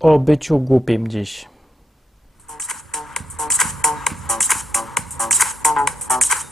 o byciu głupim dziś.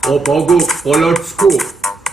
O Bogu po ludzku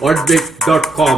odwyk.com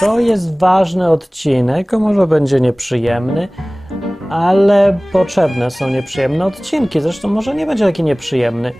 To jest ważny odcinek, może będzie nieprzyjemny, ale potrzebne są nieprzyjemne odcinki. Zresztą może nie będzie taki nieprzyjemny.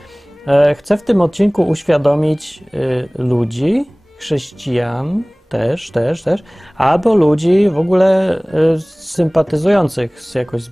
E, chcę w tym odcinku uświadomić y, ludzi, chrześcijan też, też, też, albo ludzi w ogóle y, sympatyzujących z jakoś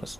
raz.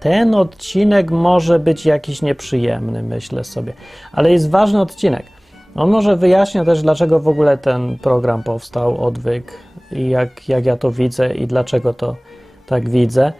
Ten odcinek może być jakiś nieprzyjemny, myślę sobie, ale jest ważny odcinek. On może wyjaśnia też, dlaczego w ogóle ten program powstał, odwyk, i jak, jak ja to widzę i dlaczego to tak widzę.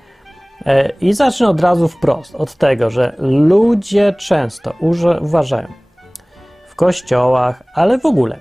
E, I zacznę od razu wprost, od tego, że ludzie często uważają kościołach, ale w ogóle,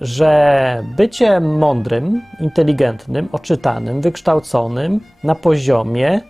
że bycie mądrym, inteligentnym, oczytanym, wykształconym na poziomie,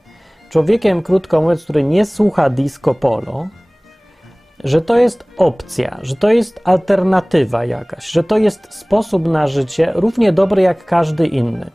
człowiekiem, krótko mówiąc, który nie słucha disco polo, że to jest opcja, że to jest alternatywa jakaś, że to jest sposób na życie równie dobry jak każdy inny.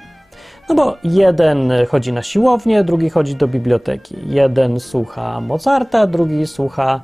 No bo jeden chodzi na siłownię, drugi chodzi do biblioteki. Jeden słucha Mozarta, drugi słucha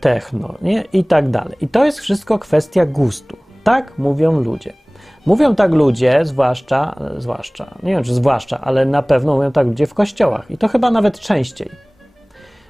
techno, nie? I tak dalej. I to jest wszystko kwestia gustu. Tak mówią ludzie. Mówią tak ludzie, zwłaszcza, zwłaszcza, nie wiem czy zwłaszcza, ale na pewno mówią tak ludzie w kościołach. I to chyba nawet częściej.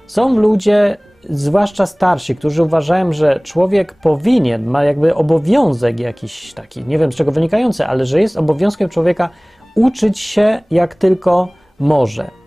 Są ludzie, zwłaszcza starsi, którzy uważają, że człowiek powinien, ma jakby obowiązek jakiś taki, nie wiem z czego wynikający, ale że jest obowiązkiem człowieka uczyć się jak tylko może.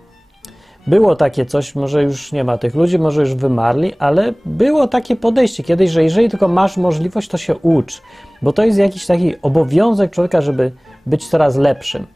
Było takie coś, może już nie ma tych ludzi, może już wymarli, ale było takie podejście kiedyś, że jeżeli tylko masz możliwość, to się ucz, bo to jest jakiś taki obowiązek człowieka, żeby być coraz lepszym.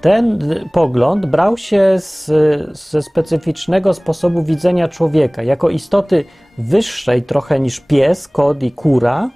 Ten pogląd brał się z, ze specyficznego sposobu widzenia człowieka, jako istoty wyższej trochę niż pies, kot i kura,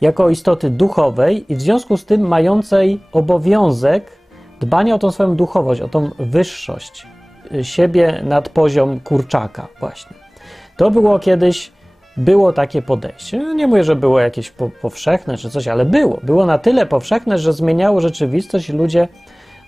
jako istoty duchowej i w związku z tym mającej obowiązek dbania o tą swoją duchowość, o tą wyższość siebie nad poziom kurczaka właśnie. To było kiedyś, było takie podejście. Nie mówię, że było jakieś po, powszechne czy coś, ale było. Było na tyle powszechne, że zmieniało rzeczywistość ludzie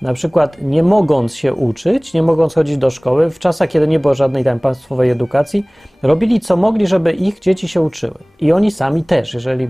na przykład nie mogąc się uczyć, nie mogąc chodzić do szkoły, w czasach, kiedy nie było żadnej tam państwowej edukacji, robili co mogli, żeby ich dzieci się uczyły. I oni sami też, jeżeli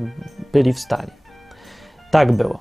byli w stanie. Tak było.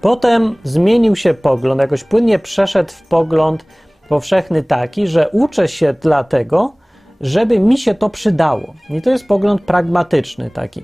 Potem zmienił się pogląd, jakoś płynnie przeszedł w pogląd powszechny taki, że uczę się dlatego, żeby mi się to przydało. I to jest pogląd pragmatyczny taki,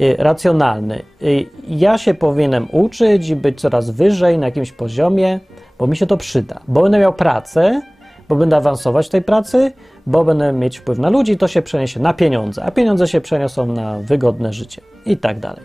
y, racjonalny. Y, ja się powinienem uczyć i być coraz wyżej na jakimś poziomie, bo mi się to przyda. Bo będę miał pracę, bo będę awansować w tej pracy, bo będę mieć wpływ na ludzi, to się przeniesie na pieniądze, a pieniądze się przeniosą na wygodne życie i tak dalej.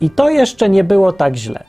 I to jeszcze nie było tak źle.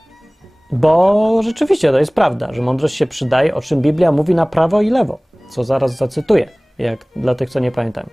Bo rzeczywiście to jest prawda, że mądrość się przydaje, o czym Biblia mówi na prawo i lewo, co zaraz zacytuję, jak dla tych, co nie pamiętają.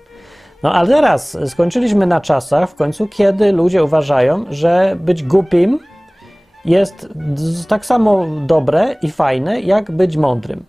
No ale teraz skończyliśmy na czasach w końcu, kiedy ludzie uważają, że być głupim jest tak samo dobre i fajne, jak być mądrym.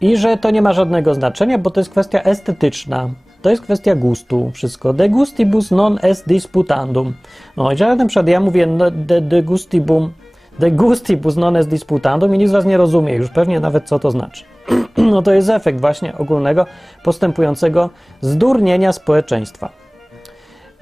I że to nie ma żadnego znaczenia, bo to jest kwestia estetyczna. To jest kwestia gustu, wszystko. De gustibus non est disputandum. No i że na przykład ja mówię no, de, de gustibum De gustibus non est disputandum i nikt z Was nie rozumie już pewnie nawet, co to znaczy. no to jest efekt właśnie ogólnego, postępującego zdurnienia społeczeństwa.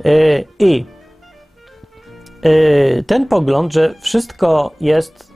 Yy, I yy, ten pogląd, że wszystko jest,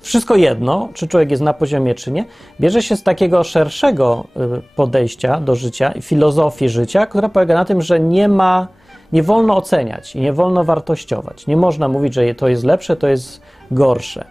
wszystko jedno, czy człowiek jest na poziomie, czy nie, bierze się z takiego szerszego yy, podejścia do życia i filozofii życia, która polega na tym, że nie ma nie wolno oceniać i nie wolno wartościować. Nie można mówić, że to jest lepsze, to jest gorsze.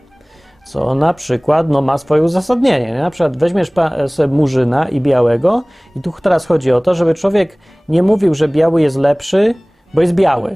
Co na przykład no, ma swoje uzasadnienie. Na przykład weźmiesz sobie murzyna i białego, i tu teraz chodzi o to, żeby człowiek nie mówił, że biały jest lepszy, bo jest biały.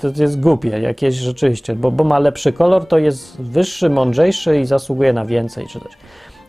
To, to jest głupie jakieś rzeczywiście, bo, bo ma lepszy kolor, to jest wyższy, mądrzejszy i zasługuje na więcej czy coś.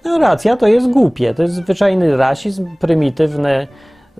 No racja, to jest głupie, to jest zwyczajny rasizm, prymitywny,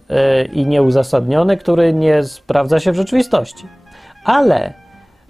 E, i nieuzasadniony, który nie sprawdza się w rzeczywistości. Ale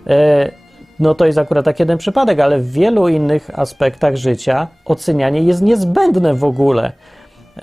e, no to jest akurat tak jeden przypadek, ale w wielu innych aspektach życia ocenianie jest niezbędne w ogóle,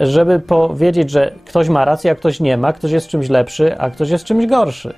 żeby powiedzieć, że ktoś ma rację, a ktoś nie ma, ktoś jest czymś lepszy, a ktoś jest czymś gorszy.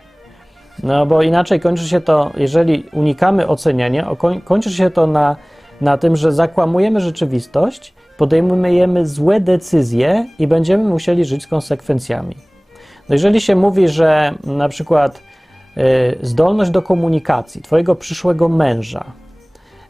No bo inaczej kończy się to, jeżeli unikamy oceniania, kończy się to na, na tym, że zakłamujemy rzeczywistość, podejmujemy złe decyzje i będziemy musieli żyć z konsekwencjami. No jeżeli się mówi, że na przykład zdolność do komunikacji Twojego przyszłego męża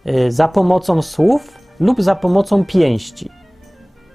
y, za pomocą słów lub za pomocą pięści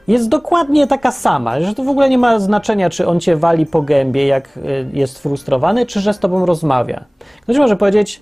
jest dokładnie taka sama, że to w ogóle nie ma znaczenia, czy on cię wali po gębie, jak y, jest frustrowany, czy że z tobą rozmawia. Ktoś może powiedzieć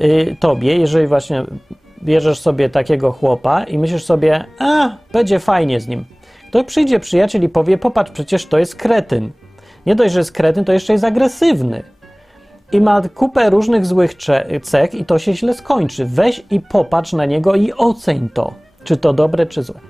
y, tobie, jeżeli właśnie bierzesz sobie takiego chłopa i myślisz sobie, a, będzie fajnie z nim. To przyjdzie przyjaciel i powie, popatrz, przecież to jest kretyn. Nie dość, że jest kretyn, to jeszcze jest agresywny. I ma kupę różnych złych cech i to się źle skończy. Weź i popatrz na niego i oceń to, czy to dobre, czy złe.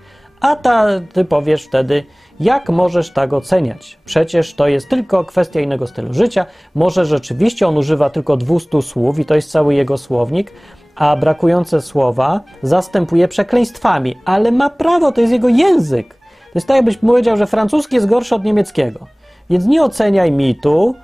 A ta, ty powiesz wtedy, jak możesz tak oceniać? Przecież to jest tylko kwestia innego stylu życia. Może rzeczywiście on używa tylko 200 słów i to jest cały jego słownik, a brakujące słowa zastępuje przekleństwami, ale ma prawo, to jest jego język. To jest tak, jakbyś powiedział, że francuski jest gorszy od niemieckiego. Więc nie oceniaj mitu,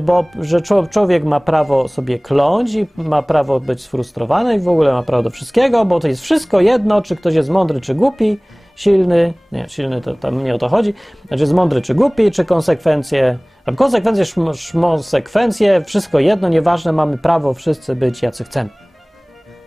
bo że człowiek ma prawo sobie kląć i ma prawo być sfrustrowany i w ogóle ma prawo do wszystkiego, bo to jest wszystko jedno, czy ktoś jest mądry, czy głupi, silny, nie, silny to tam nie o to chodzi, znaczy jest mądry, czy głupi, czy konsekwencje, a konsekwencje, szm- szmonsekwencje, wszystko jedno, nieważne, mamy prawo wszyscy być jacy chcemy.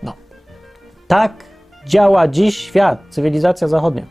No. Tak działa dziś świat, cywilizacja zachodnia.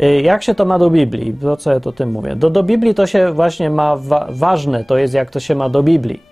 Y, Jak się to ma do Biblii? Po co ja to tym mówię? Do, do Biblii to się właśnie ma wa- ważne, to jest jak to się ma do Biblii.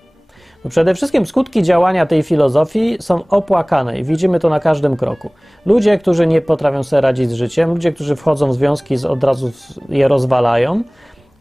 No przede wszystkim skutki działania tej filozofii są opłakane i widzimy to na każdym kroku. Ludzie, którzy nie potrafią sobie radzić z życiem, ludzie, którzy wchodzą w związki, z- od razu je rozwalają,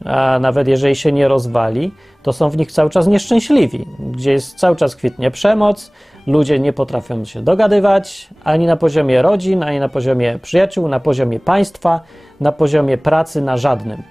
a nawet jeżeli się nie rozwali, to są w nich cały czas nieszczęśliwi, gdzie jest cały czas kwitnie przemoc, ludzie nie potrafią się dogadywać ani na poziomie rodzin, ani na poziomie przyjaciół, na poziomie państwa, na poziomie pracy, na żadnym.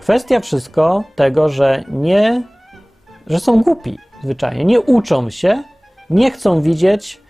Kwestia wszystko tego, że nie, że są głupi zwyczajnie, nie uczą się, nie chcą widzieć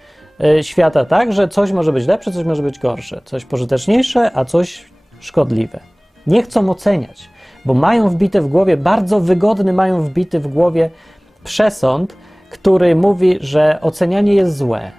y, świata tak, że coś może być lepsze, coś może być gorsze, coś pożyteczniejsze, a coś szkodliwe. Nie chcą oceniać, bo mają wbite w głowie, bardzo wygodny mają wbity w głowie przesąd, który mówi, że ocenianie jest złe.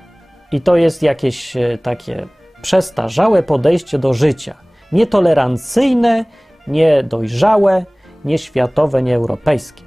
I to jest jakieś e, takie przestarzałe podejście do życia. Nietolerancyjne, niedojrzałe, nieświatowe, nieeuropejskie.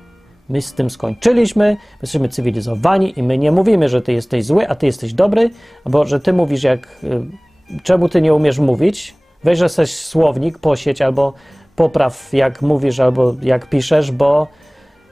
My z tym skończyliśmy, my jesteśmy cywilizowani i my nie mówimy, że ty jesteś zły, a ty jesteś dobry, bo że ty mówisz jak... y, Czemu ty nie umiesz mówić? Weź, że słownik, posieć albo popraw jak mówisz albo jak piszesz, bo,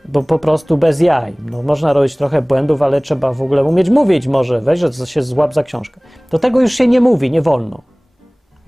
bo po prostu bez jaj. No, można robić trochę błędów, ale trzeba w ogóle umieć mówić może. Weź, że się złap za książkę. Do tego już się nie mówi, nie wolno.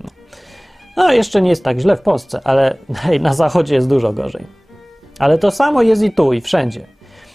No, no jeszcze nie jest tak źle w Polsce, ale hej, na zachodzie jest dużo gorzej. Ale to samo jest i tu, i wszędzie.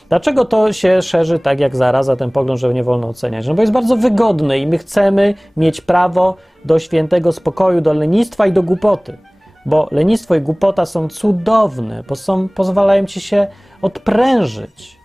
Dlaczego to się szerzy tak jak zaraza, ten pogląd, że nie wolno oceniać? No bo jest bardzo wygodny i my chcemy mieć prawo do świętego spokoju, do lenistwa i do głupoty. Bo lenistwo i głupota są cudowne, bo są, pozwalają ci się odprężyć.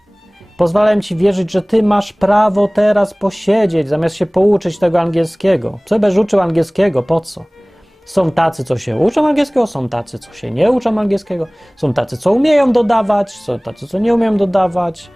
Pozwalają ci wierzyć, że ty masz prawo teraz posiedzieć, zamiast się pouczyć tego angielskiego. Co będziesz uczył angielskiego? Po co? Są tacy, co się uczą angielskiego, są tacy, co się nie uczą angielskiego, są tacy, co umieją dodawać, są tacy, co nie umieją dodawać.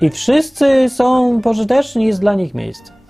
I wszyscy są pożyteczni, jest dla nich miejsce.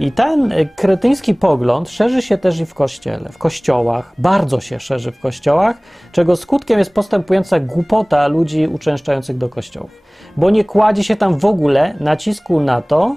I ten e, kretyński pogląd szerzy się też i w kościele, w kościołach, bardzo się szerzy w kościołach, czego skutkiem jest postępująca głupota ludzi uczęszczających do kościołów. Bo nie kładzie się tam w ogóle nacisku na to,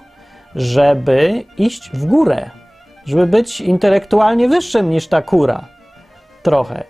żeby iść w górę, żeby być intelektualnie wyższym niż ta kura. Trochę.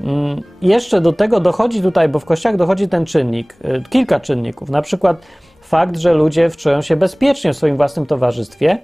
Mm, Jeszcze do tego dochodzi tutaj, bo w kościołach dochodzi ten czynnik, y, kilka czynników. Na przykład fakt, że ludzie czują się bezpiecznie w swoim własnym towarzystwie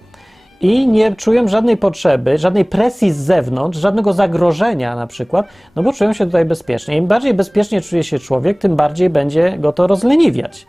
i nie czują żadnej potrzeby, żadnej presji z zewnątrz, żadnego zagrożenia na przykład, no bo czują się tutaj bezpiecznie. Im bardziej bezpiecznie czuje się człowiek, tym bardziej będzie go to rozleniwiać.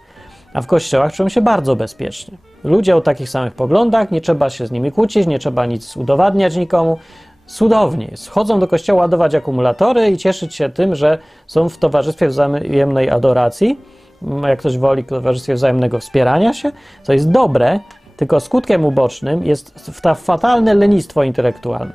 A w kościołach czują się bardzo bezpiecznie. Ludzie o takich samych poglądach, nie trzeba się z nimi kłócić, nie trzeba nic udowadniać nikomu. Cudownie jest. Chodzą do kościoła ładować akumulatory i cieszyć się tym, że są w towarzystwie wzajemnej adoracji, m, jak ktoś woli, w towarzystwie wzajemnego wspierania się, co jest dobre, tylko skutkiem ubocznym jest ta fatalne lenistwo intelektualne.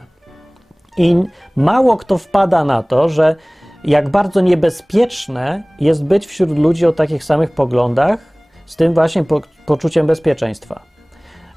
I mało kto wpada na to, że jak bardzo niebezpieczne jest być wśród ludzi o takich samych poglądach, z tym właśnie po, poczuciem bezpieczeństwa.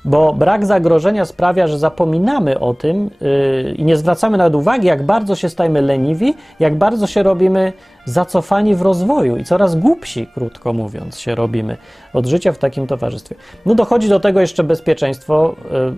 Bo brak zagrożenia sprawia, że zapominamy o tym yy, i nie zwracamy nawet uwagi, jak bardzo się stajemy leniwi, jak bardzo się robimy zacofani w rozwoju i coraz głupsi, krótko mówiąc, się robimy od życia w takim towarzystwie. No dochodzi do tego jeszcze bezpieczeństwo yy,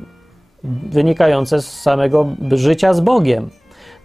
wynikające z samego życia z Bogiem.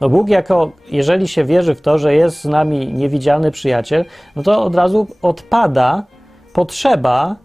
No Bóg jako, jeżeli się wierzy w to, że jest z nami niewidzialny przyjaciel, no to od razu odpada potrzeba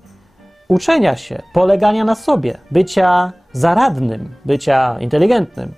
uczenia się, polegania na sobie, bycia zaradnym, bycia inteligentnym,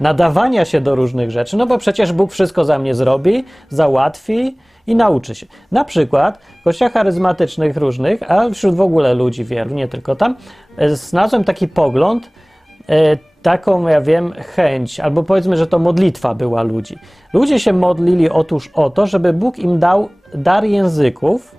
nadawania się do różnych rzeczy, no bo przecież Bóg wszystko za mnie zrobi, załatwi i nauczy się. Na przykład w kościołach charyzmatycznych różnych, a wśród w ogóle ludzi wielu, nie tylko tam, e, znalazłem taki pogląd, e, taką, ja wiem, chęć, albo powiedzmy, że to modlitwa była ludzi. Ludzie się modlili otóż o to, żeby Bóg im dał dar języków,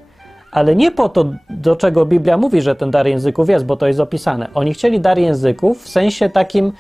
ale nie po to, do czego Biblia mówi, że ten dar języków jest, bo to jest opisane. Oni chcieli dar języków w sensie takim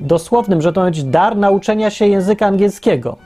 dosłownym, że to ma być dar nauczenia się języka angielskiego.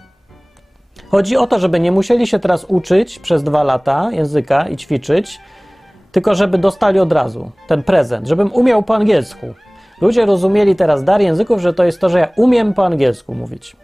Chodzi o to, żeby nie musieli się teraz uczyć przez dwa lata języka i ćwiczyć, tylko żeby dostali od razu ten prezent, żebym umiał po angielsku. Ludzie rozumieli teraz dar języków, że to jest to, że ja umiem po angielsku mówić.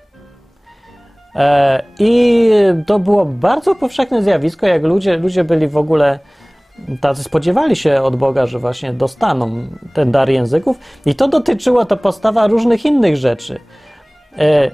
E, I to było bardzo powszechne zjawisko, jak ludzie, ludzie byli w ogóle tacy spodziewali się od Boga, że właśnie dostaną ten dar języków, i to dotyczyło to postawa różnych innych rzeczy. E,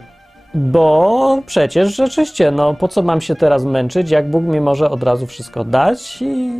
bo przecież rzeczywiście, no po co mam się teraz męczyć, jak Bóg mi może od razu wszystko dać i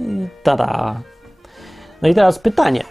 tada. No i teraz pytanie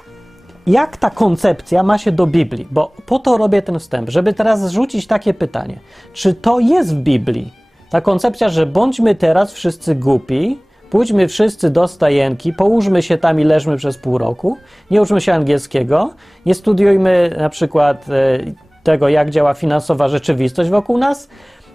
jak ta koncepcja ma się do Biblii? Bo po to robię ten wstęp, żeby teraz zrzucić takie pytanie. Czy to jest w Biblii? Ta koncepcja, że bądźmy teraz wszyscy głupi, pójdźmy wszyscy do stajenki, połóżmy się tam i leżmy przez pół roku, nie uczmy się angielskiego, nie studiujmy na przykład e, tego, jak działa finansowa rzeczywistość wokół nas,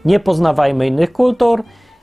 nie poznawajmy innych kultur,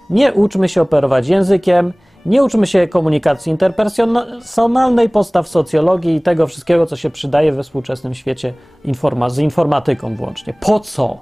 nie uczmy się operować językiem, nie uczmy się komunikacji interpersonalnej, postaw socjologii i tego wszystkiego, co się przydaje we współczesnym świecie informa z informatyką włącznie. Po co?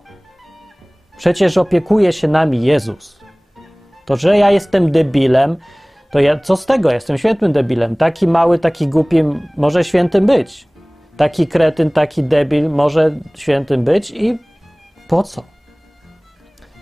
Przecież opiekuje się nami Jezus. To, że ja jestem debilem, to ja, co z tego? Jestem świętym debilem. Taki mały, taki głupi może świętym być. Taki kretyn, taki debil może świętym być i po co?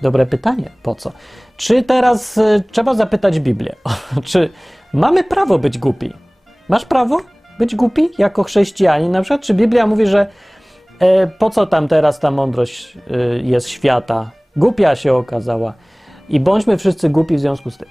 Dobre pytanie, po co? Czy teraz y, trzeba zapytać Biblię? czy mamy prawo być głupi? Masz prawo być głupi jako chrześcijanin na przykład? Czy Biblia mówi, że e, po co tam teraz ta mądrość y, jest świata? Głupia się okazała. I bądźmy wszyscy głupi w związku z tym.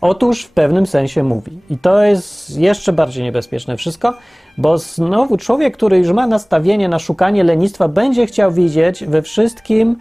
Otóż w pewnym sensie mówi. I to jest jeszcze bardziej niebezpieczne wszystko, bo znowu człowiek, który już ma nastawienie na szukanie lenistwa, będzie chciał widzieć we wszystkim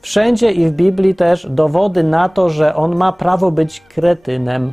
Wszędzie i w Biblii też dowody na to, że on ma prawo być kretynem.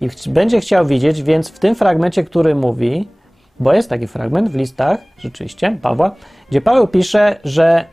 I będzie chciał widzieć, więc w tym fragmencie, który mówi, bo jest taki fragment w listach, rzeczywiście, Pawła, gdzie Paweł pisze, że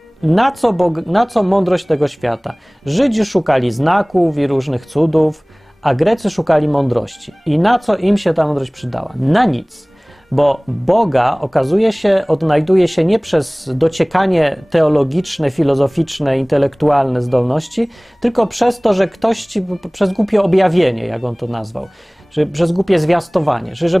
na co, Bog, na co mądrość tego świata? Żydzi szukali znaków i różnych cudów, a Grecy szukali mądrości. I na co im się ta mądrość przydała? Na nic bo Boga okazuje się, odnajduje się nie przez dociekanie teologiczne, filozoficzne, intelektualne zdolności, tylko przez to, że ktoś ci, przez głupie objawienie, jak on to nazwał, że przez głupie zwiastowanie, że, że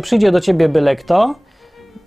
przyjdzie do ciebie byle kto,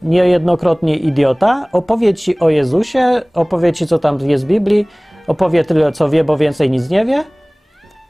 niejednokrotnie idiota, opowie ci o Jezusie, opowie ci, co tam jest w Biblii, opowie tyle, co wie, bo więcej nic nie wie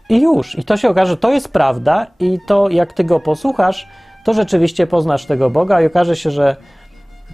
i już. I to się okaże, że to jest prawda i to, jak ty go posłuchasz, to rzeczywiście poznasz tego Boga i okaże się, że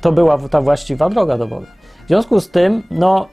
to była ta właściwa droga do Boga. W związku z tym, no,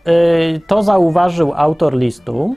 yy, to zauważył autor listu,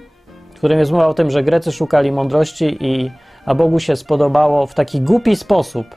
w którym jest mowa o tym, że Grecy szukali mądrości, i, a Bogu się spodobało w taki głupi sposób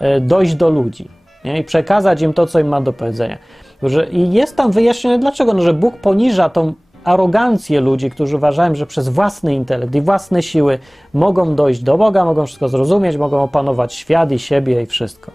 yy, dojść do ludzi nie? i przekazać im to, co im ma do powiedzenia. Że, I jest tam wyjaśnione dlaczego, no, że Bóg poniża tą arogancję ludzi, którzy uważają, że przez własny intelekt i własne siły mogą dojść do Boga, mogą wszystko zrozumieć, mogą opanować świat i siebie i wszystko.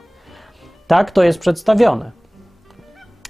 Tak to jest przedstawione.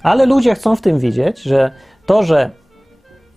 Ale ludzie chcą w tym widzieć, że to, że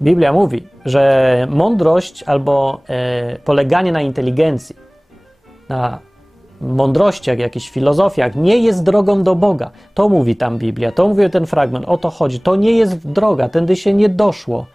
Biblia mówi, że mądrość albo e, poleganie na inteligencji, na mądrościach, jakichś filozofiach nie jest drogą do Boga. To mówi tam Biblia, to mówi ten fragment, o to chodzi. To nie jest droga, tędy się nie doszło.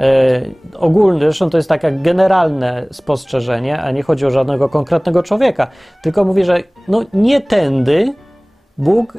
E, ogólne, zresztą to jest takie generalne spostrzeżenie, a nie chodzi o żadnego konkretnego człowieka, tylko mówi, że no nie tędy Bóg e,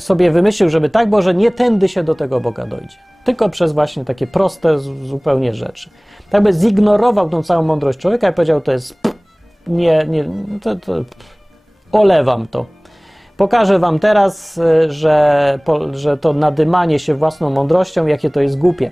sobie wymyślił, żeby tak, bo że nie tędy się do tego Boga dojdzie. Tylko przez właśnie takie proste zupełnie rzeczy. Tak by zignorował tą całą mądrość człowieka i powiedział, to jest nie, nie, to, to olewam to. Pokażę wam teraz, y, że, że to nadymanie się własną mądrością, jakie to jest głupie.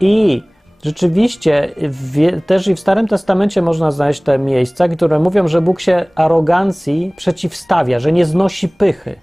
I rzeczywiście w, też i w Starym Testamencie można znaleźć te miejsca, które mówią, że Bóg się arogancji przeciwstawia, że nie znosi pychy.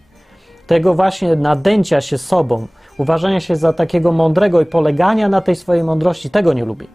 Tego właśnie nadęcia się sobą, uważania się za takiego mądrego i polegania na tej swojej mądrości, tego nie lubi.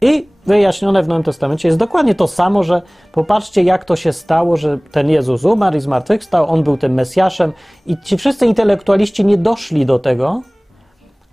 I wyjaśnione w Nowym Testamencie jest dokładnie to samo, że popatrzcie, jak to się stało, że ten Jezus umarł i zmartwychwstał, on był tym Mesjaszem, i ci wszyscy intelektualiści nie doszli do tego,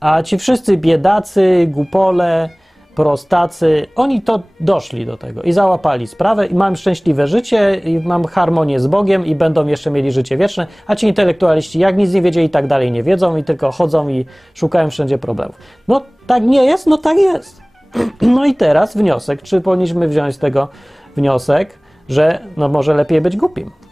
a ci wszyscy biedacy, głupole, prostacy, oni to doszli do tego i załapali sprawę i mam szczęśliwe życie i mam harmonię z Bogiem i będą jeszcze mieli życie wieczne, a ci intelektualiści jak nic nie wiedzieli i tak dalej nie wiedzą i tylko chodzą i szukają wszędzie problemów. No tak nie jest, no tak jest. No i teraz wniosek, czy powinniśmy wziąć z tego wniosek, że no może lepiej być głupim.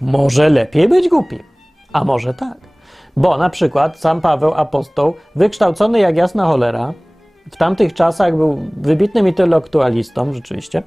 Może lepiej być głupim, a może tak. Bo na przykład sam Paweł apostoł, wykształcony jak jasna cholera, w tamtych czasach był wybitnym intelektualistą, rzeczywiście.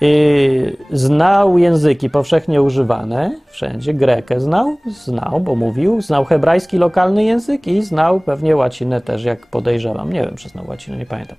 Yy, znał języki powszechnie używane wszędzie. Grekę znał, znał, bo mówił. Znał hebrajski lokalny język i znał pewnie łacinę też, jak podejrzewam. Nie wiem, czy znał łacinę, nie pamiętam.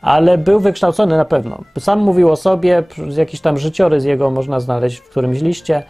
Ale był wykształcony na pewno. Sam mówił o sobie, jakiś tam życiorys jego można znaleźć w którymś liście,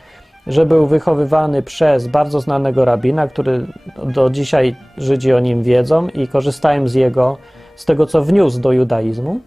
że był wychowywany przez bardzo znanego rabina, który do dzisiaj Żydzi o nim wiedzą i korzystają z jego, z tego co wniósł do judaizmu.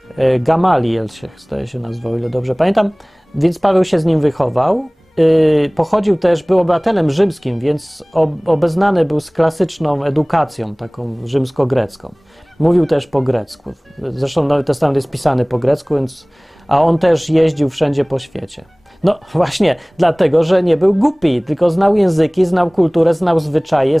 E, Gamaliel się, zdaje się nazwał, ile dobrze pamiętam. Więc Paweł się z nim wychował. Yy, Pochodził też, był obywatelem rzymskim, więc ob- obeznany był z klasyczną edukacją, taką rzymsko-grecką. Mówił też po grecku. Zresztą Nowy Testament jest pisany po grecku, więc, a on też jeździł wszędzie po świecie. No właśnie, dlatego, że nie był głupi, tylko znał języki, znał kulturę, znał zwyczaje,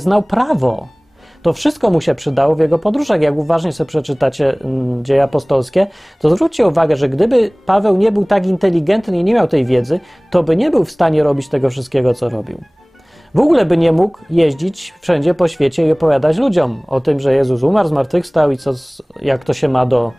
znał prawo. To wszystko mu się przydało w jego podróżach. Jak uważnie sobie przeczytacie mm, dzieje apostolskie, to zwróćcie uwagę, że gdyby Paweł nie był tak inteligentny i nie miał tej wiedzy, to by nie był w stanie robić tego wszystkiego, co robił. W ogóle by nie mógł jeździć wszędzie po świecie i opowiadać ludziom o tym, że Jezus umarł, zmartwychwstał i co, jak to się ma do,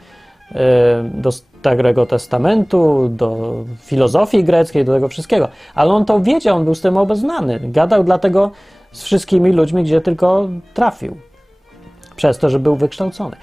e, do Starego Testamentu, do filozofii greckiej, do tego wszystkiego. Ale on to wiedział, on był z tym obeznany. Gadał dlatego z wszystkimi ludźmi, gdzie tylko trafił. Przez to, że był wykształcony.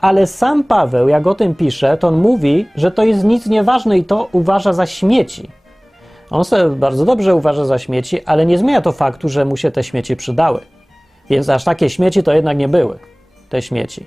Ale sam Paweł, jak o tym pisze, to on mówi, że to jest nic nieważne i to uważa za śmieci. On sobie bardzo dobrze uważa za śmieci, ale nie zmienia to faktu, że mu się te śmieci przydały. Więc aż takie śmieci to jednak nie były, te śmieci.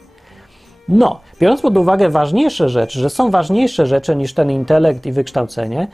No, biorąc pod uwagę ważniejsze rzeczy, że są ważniejsze rzeczy niż ten intelekt i wykształcenie,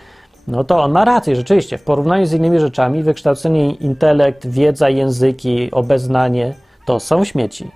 no to on ma rację, rzeczywiście. W porównaniu z innymi rzeczami, wykształcenie, intelekt, wiedza, języki, obeznanie to są śmieci.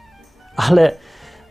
Ale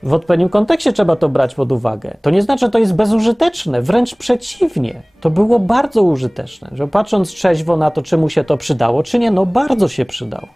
w odpowiednim kontekście trzeba to brać pod uwagę. To nie znaczy, że to jest bezużyteczne, wręcz przeciwnie. To było bardzo użyteczne, że patrząc trzeźwo na to, czy mu się to przydało, czy nie, no bardzo się przydało.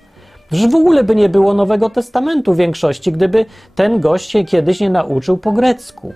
Że w ogóle by nie było Nowego Testamentu w większości, gdyby ten gość się kiedyś nie nauczył po grecku.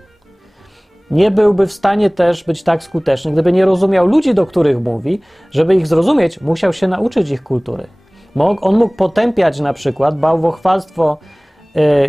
Nie byłby w stanie też być tak skuteczny, gdyby nie rozumiał ludzi, do których mówi. Żeby ich zrozumieć, musiał się nauczyć ich kultury. On mógł potępiać na przykład bałwochwalstwo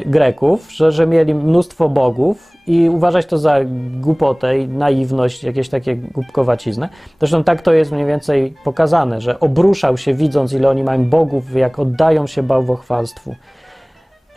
Greków, że, że mieli mnóstwo bogów i uważać to za głupotę i naiwność, jakieś takie głupkowaciznę. Zresztą tak to jest mniej więcej pokazane, że obruszał się widząc, ile oni mają bogów, jak oddają się bałwochwalstwu.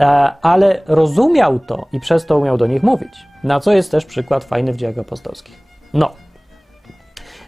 E, ale rozumiał to i przez to umiał do nich mówić. Na co jest też przykład fajny w dziejach apostolskich. No.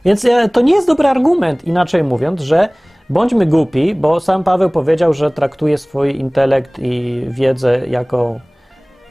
Więc e, to nie jest dobry argument, inaczej mówiąc, że bądźmy głupi, bo sam Paweł powiedział, że traktuje swój intelekt i wiedzę jako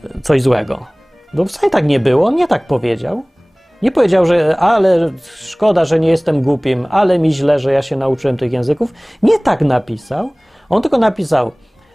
e, coś złego. No wcale tak nie było, on nie tak powiedział. Nie powiedział, że ale szkoda, że nie jestem głupim, ale mi źle, że ja się nauczyłem tych języków. Nie tak napisał. On tylko napisał,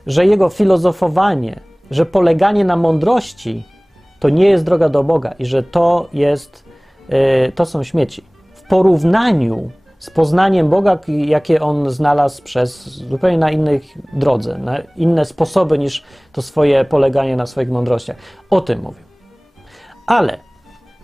że jego filozofowanie, że poleganie na mądrości to nie jest droga do Boga i że to jest, yy, to są śmieci. W porównaniu z poznaniem Boga, jakie on znalazł przez zupełnie na innych drodze, na inne sposoby niż to swoje poleganie na swoich mądrościach. O tym mówił. Ale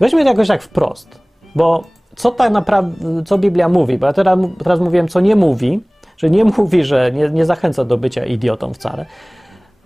weźmy to jakoś tak wprost, bo co tak naprawdę, co Biblia mówi, bo ja teraz, teraz mówiłem, co nie mówi, że nie mówi, że nie, nie zachęca do bycia idiotą wcale.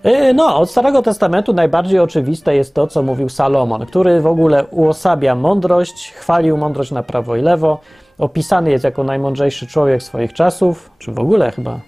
Yy, No, od Starego Testamentu najbardziej oczywiste jest to, co mówił Salomon, który w ogóle uosabia mądrość, chwalił mądrość na prawo i lewo, opisany jest jako najmądrzejszy człowiek swoich czasów, czy w ogóle chyba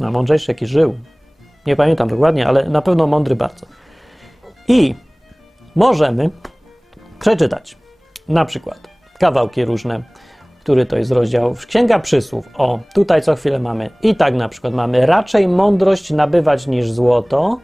najmądrzejszy, jaki żył. Nie pamiętam dokładnie, ale na pewno mądry bardzo. I możemy przeczytać na przykład kawałki różne, który to jest rozdział. Księga Przysłów. O, tutaj co chwilę mamy. I tak na przykład mamy raczej mądrość nabywać niż złoto,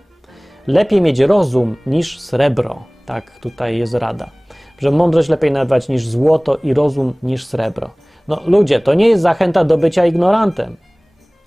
lepiej mieć rozum niż srebro. Tak, tutaj jest rada. Że mądrość lepiej nabywać niż złoto i rozum niż srebro. No ludzie, to nie jest zachęta do bycia ignorantem,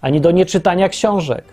ani do nieczytania książek,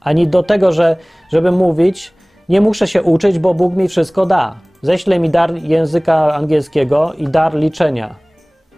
ani do tego, że żeby mówić, nie muszę się uczyć, bo Bóg mi wszystko da. Ześle mi dar języka angielskiego i dar liczenia.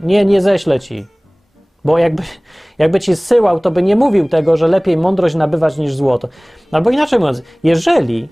Nie, nie ześlę ci. Bo jakby, jakby ci zsyłał, to by nie mówił tego, że lepiej mądrość nabywać niż złoto. Albo inaczej mówiąc, jeżeli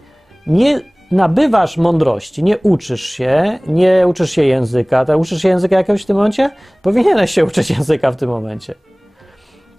nie nabywasz mądrości, nie uczysz się, nie uczysz się języka, to uczysz się języka jakiegoś w tym momencie? Powinieneś się uczyć języka w tym momencie.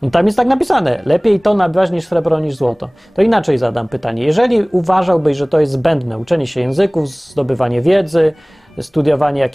No Tam jest tak napisane, lepiej to nabywać niż srebro, niż złoto. To inaczej zadam pytanie. Jeżeli uważałbyś, że to jest zbędne, uczenie się języków, zdobywanie wiedzy, studiowanie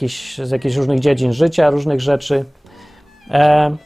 z jakichś różnych dziedzin życia, różnych rzeczy, e,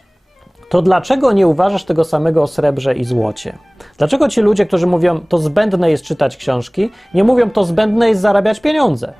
to dlaczego nie uważasz tego samego o srebrze i złocie? Dlaczego ci ludzie, którzy mówią, to zbędne jest czytać książki, nie mówią, to zbędne jest zarabiać pieniądze?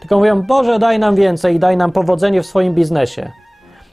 Tylko mówią, Boże, daj nam więcej, daj nam powodzenie w swoim biznesie.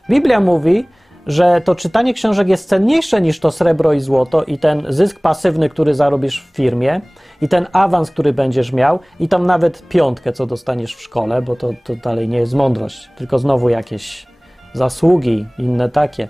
Biblia mówi, że to czytanie książek jest cenniejsze niż to srebro i złoto i ten zysk pasywny, który zarobisz w firmie i ten awans, który będziesz miał i tam nawet piątkę, co dostaniesz w szkole, bo to, to dalej nie jest mądrość, tylko znowu jakieś zasługi, inne takie,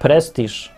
prestiż.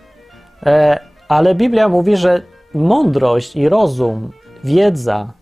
E, ale Biblia mówi, że mądrość i rozum, wiedza,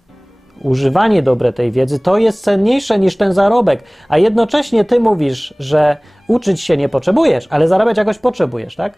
używanie dobre tej wiedzy to jest cenniejsze niż ten zarobek, a jednocześnie ty mówisz, że uczyć się nie potrzebujesz, ale zarabiać jakoś potrzebujesz, tak?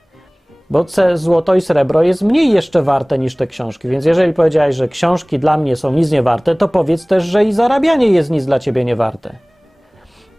Bo złoto i srebro jest mniej jeszcze warte niż te książki, więc jeżeli powiedziałeś, że książki dla mnie są nic nie warte, to powiedz też, że i zarabianie jest nic dla ciebie nie warte.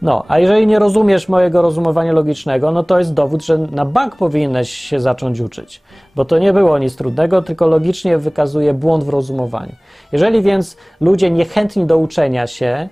No, a jeżeli nie rozumiesz mojego rozumowania logicznego, no to jest dowód, że na bank powinieneś się zacząć uczyć, bo to nie było nic trudnego, tylko logicznie wykazuje błąd w rozumowaniu. Jeżeli więc ludzie niechętni do uczenia się,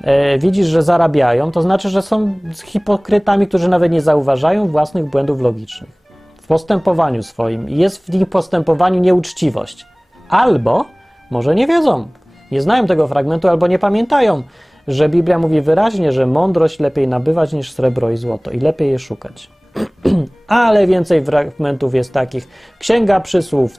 e, widzisz, że zarabiają, to znaczy, że są hipokrytami, którzy nawet nie zauważają własnych błędów logicznych w postępowaniu swoim. Jest w ich postępowaniu nieuczciwość. Albo może nie wiedzą, nie znają tego fragmentu, albo nie pamiętają, że Biblia mówi wyraźnie, że mądrość lepiej nabywać niż srebro i złoto i lepiej je szukać. Ale więcej fragmentów jest takich. Księga Przysłów,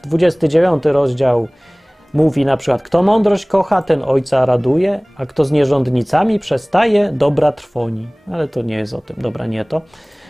29 rozdział mówi na przykład, kto mądrość kocha, ten ojca raduje, a kto z nierządnicami przestaje, dobra trwoni. Ale to nie jest o tym, dobra, nie to.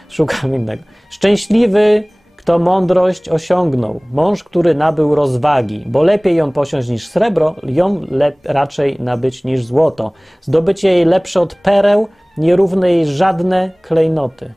Szukam innego. Szczęśliwy, kto mądrość osiągnął, mąż, który nabył rozwagi, bo lepiej ją posiąść niż srebro, ją raczej nabyć niż złoto. Zdobycie jej lepsze od pereł, nierówne jej żadne klejnoty.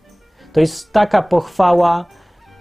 To jest taka pochwała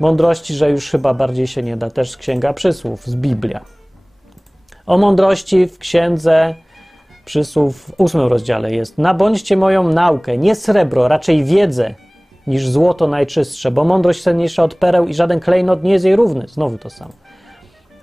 mądrości, że już chyba bardziej się nie da. Też z Księga Przysłów, z Biblia. O mądrości w Księdze Przysłów w ósmym rozdziale jest. Nabądźcie moją naukę, nie srebro, raczej wiedzę, niż złoto najczystsze, bo mądrość cenniejsza od pereł i żaden klejnot nie jest jej równy. Znowu to samo.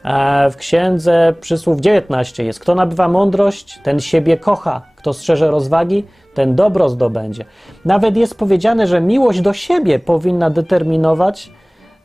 A w księdze przysłów 19 jest: Kto nabywa mądrość, ten siebie kocha. Kto strzeże rozwagi, ten dobro zdobędzie. Nawet jest powiedziane, że miłość do siebie powinna determinować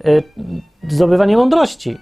y, zdobywanie mądrości.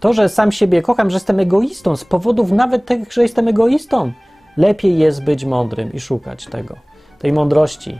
To, że sam siebie kocham, że jestem egoistą, z powodów nawet tych, że jestem egoistą, lepiej jest być mądrym i szukać tego, tej mądrości.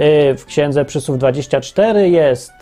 Y, W księdze Przysłów 24 jest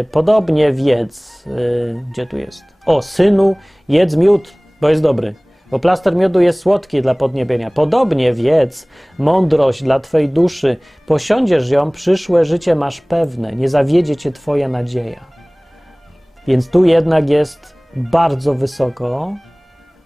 y, podobnie wiedz. y, Gdzie tu jest? O, synu, jedz miód, bo jest dobry. Bo plaster miodu jest słodki dla podniebienia. Podobnie wiedz, mądrość dla Twej duszy. Posiądziesz ją, przyszłe życie masz pewne. Nie zawiedzie Cię Twoja nadzieja. Więc tu jednak jest bardzo wysoko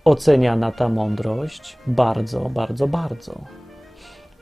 oceniana ta mądrość. Bardzo, bardzo, bardzo.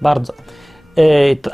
Bardzo.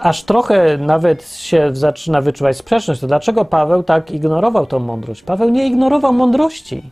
Aż trochę nawet się zaczyna wyczuwać sprzeczność. To dlaczego Paweł tak ignorował tą mądrość? Paweł nie ignorował mądrości.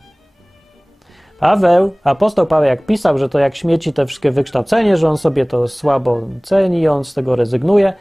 Paweł, apostoł Paweł, jak pisał, że to jak śmieci te wszystkie wykształcenie, że on sobie to słabo ceni, on z tego rezygnuje.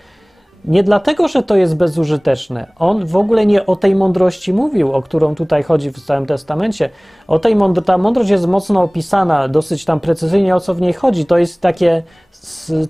Nie dlatego, że to jest bezużyteczne. On w ogóle nie o tej mądrości mówił, o którą tutaj chodzi w Starym Testamencie. O tej mądro- ta mądrość jest mocno opisana, dosyć tam precyzyjnie o co w niej chodzi. To jest takie,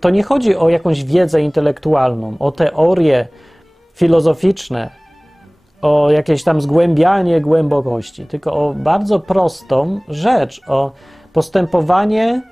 to nie chodzi o jakąś wiedzę intelektualną, o teorie filozoficzne, o jakieś tam zgłębianie głębokości, tylko o bardzo prostą rzecz, o postępowanie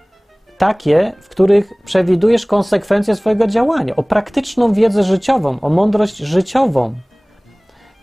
takie, w których przewidujesz konsekwencje swojego działania, o praktyczną wiedzę życiową, o mądrość życiową,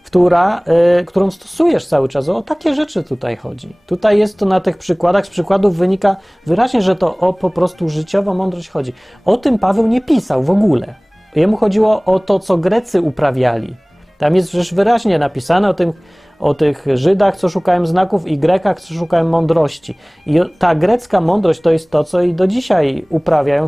która, y, którą stosujesz cały czas. O takie rzeczy tutaj chodzi. Tutaj jest to na tych przykładach, z przykładów wynika wyraźnie, że to o po prostu życiową mądrość chodzi. O tym Paweł nie pisał w ogóle. Jemu chodziło o to, co Grecy uprawiali. Tam jest przecież wyraźnie napisane o, tym, o tych Żydach, co szukają znaków, i Grekach, co szukają mądrości. I ta grecka mądrość to jest to, co i do dzisiaj uprawiają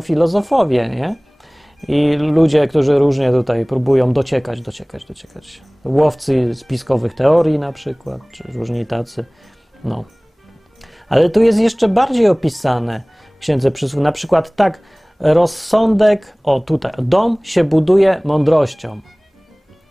filozofowie, nie? I ludzie, którzy różnie tutaj próbują dociekać, dociekać, dociekać. Łowcy spiskowych teorii na przykład, czy różni tacy. No. Ale tu jest jeszcze bardziej opisane w Księdze Przysłów. Na przykład tak, rozsądek, o tutaj, dom się buduje mądrością,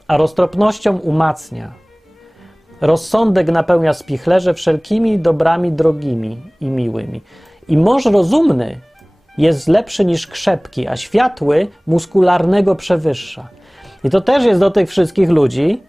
a roztropnością umacnia. Rozsądek napełnia spichlerze wszelkimi dobrami drogimi i miłymi. I mąż rozumny jest lepszy niż krzepki, a światły muskularnego przewyższa. I to też jest do tych wszystkich ludzi.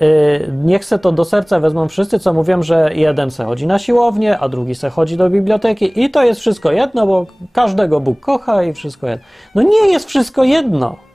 Yy, niech se to do serca wezmą wszyscy, co mówią, że jeden se chodzi na siłownię, a drugi se chodzi do biblioteki i to jest wszystko jedno, bo każdego Bóg kocha i wszystko jedno. No nie jest wszystko jedno.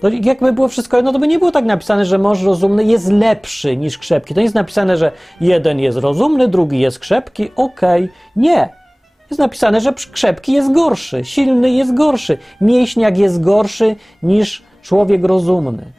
To jakby było wszystko jedno, to by nie było tak napisane, że mąż rozumny jest lepszy niż krzepki. To nie jest napisane, że jeden jest rozumny, drugi jest krzepki. Okej, nie. Jest napisane, że krzepki jest gorszy, silny jest gorszy, mięśniak jest gorszy niż człowiek rozumny.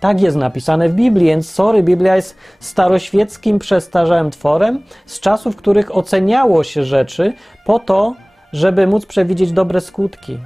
Tak jest napisane w Biblii, więc sorry, Biblia jest staroświeckim, przestarzałym tworem z czasów, w których oceniało się rzeczy po to, żeby móc przewidzieć dobre skutki.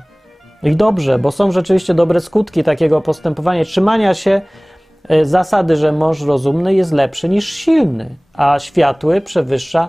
I dobrze, bo są rzeczywiście dobre skutki takiego postępowania, trzymania się e, zasady, że mąż rozumny jest lepszy niż silny, a światły przewyższa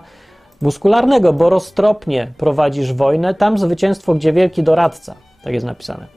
muskularnego, bo roztropnie prowadzisz wojnę, tam zwycięstwo, gdzie wielki doradca. Tak jest napisane.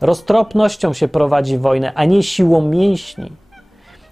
Roztropnością się prowadzi wojnę, a nie siłą mięśni.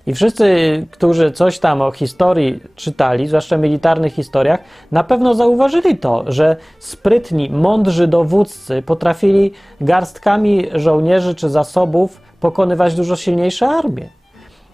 I wszyscy, którzy coś tam o historii czytali, zwłaszcza militarnych historiach, na pewno zauważyli to, że sprytni, mądrzy dowódcy potrafili garstkami żołnierzy czy zasobów pokonywać dużo silniejsze armie.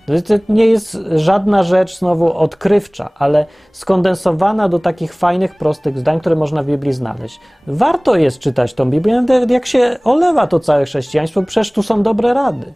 To nie jest żadna rzecz znowu odkrywcza, ale skondensowana do takich fajnych, prostych zdań, które można w Biblii znaleźć. Warto jest czytać tą Biblię, nawet jak się olewa to całe chrześcijaństwo, przecież tu są dobre rady.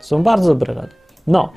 Są bardzo dobre rady. No.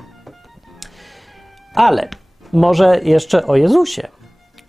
Ale może jeszcze o Jezusie.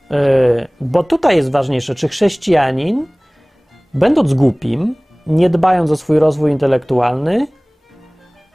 Yy, bo tutaj jest ważniejsze, czy chrześcijanin, będąc głupim, nie dbając o swój rozwój intelektualny,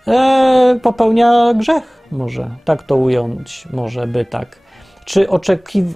e, popełnia grzech, może tak to ująć, może by tak. Czy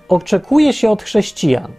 oczekuje się od chrześcijan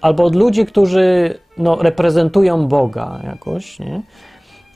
albo od ludzi, którzy no, reprezentują Boga jakoś, nie?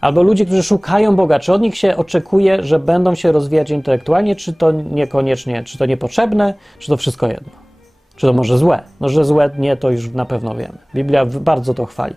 Albo ludzi, którzy szukają Boga, czy od nich się oczekuje, że będą się rozwijać intelektualnie, czy to niekoniecznie, czy to niepotrzebne, czy to wszystko jedno? Czy to może złe? No, że złe nie, to już na pewno wiemy. Biblia bardzo to chwali.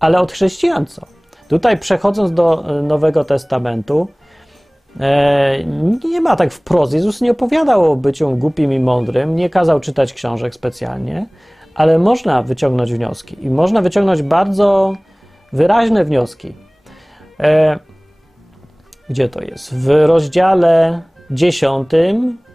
Ale od chrześcijan co? Tutaj przechodząc do e, Nowego Testamentu, e, nie ma tak wprost. Jezus nie opowiadał o byciu głupim i mądrym, nie kazał czytać książek specjalnie, ale można wyciągnąć wnioski. I można wyciągnąć bardzo wyraźne wnioski. E, gdzie to jest? W rozdziale 10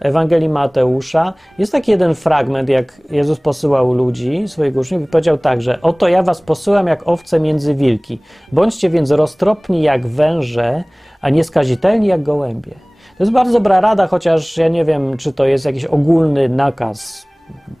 Ewangelii Mateusza jest taki jeden fragment, jak Jezus posyłał ludzi, swoich uczniów, i powiedział tak, że oto ja was posyłam jak owce między wilki. Bądźcie więc roztropni jak węże, a nieskazitelni jak gołębie. To jest bardzo dobra rada, chociaż ja nie wiem, czy to jest jakiś ogólny nakaz.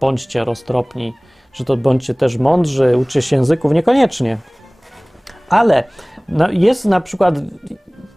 Bądźcie roztropni, czy to bądźcie też mądrzy, uczy się języków, niekoniecznie. Ale no, jest na przykład,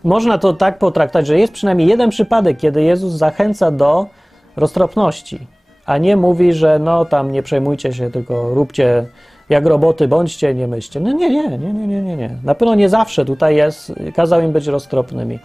można to tak potraktować, że jest przynajmniej jeden przypadek, kiedy Jezus zachęca do roztropności, a nie mówi, że no tam nie przejmujcie się, tylko róbcie jak roboty bądźcie, nie myślcie. No nie, nie, nie, nie, nie, nie, nie. Na pewno nie zawsze tutaj jest, kazał im być roztropnymi,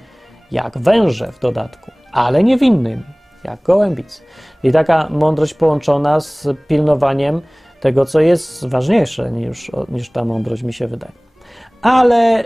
jak węże w dodatku, ale niewinnymi, jak gołębic. I taka mądrość połączona z pilnowaniem tego, co jest ważniejsze niż, niż ta mądrość, mi się wydaje. Ale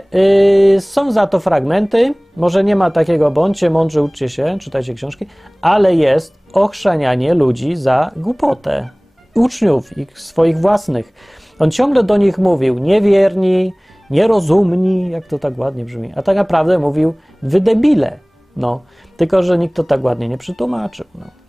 yy, są za to fragmenty, może nie ma takiego bądźcie, mądrze uczcie się, czytajcie książki, ale jest ochrzanianie ludzi za głupotę, uczniów ich swoich własnych. On ciągle do nich mówił niewierni, nierozumni, jak to tak ładnie brzmi, a tak naprawdę mówił wy debile, no, tylko, że nikt to tak ładnie nie przetłumaczył, no.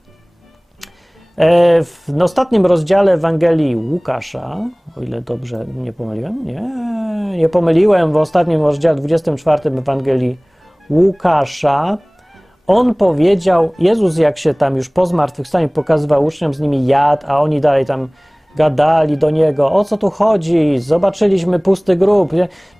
E, w ostatnim rozdziale Ewangelii Łukasza, o ile dobrze nie pomyliłem, nie, nie pomyliłem, w ostatnim rozdziale 24 Ewangelii Łukasza, on powiedział, Jezus jak się tam już po zmartwychwstaniu pokazywał uczniom, z nimi jadł, a oni dalej tam gadali do niego, o co tu chodzi, zobaczyliśmy pusty grób,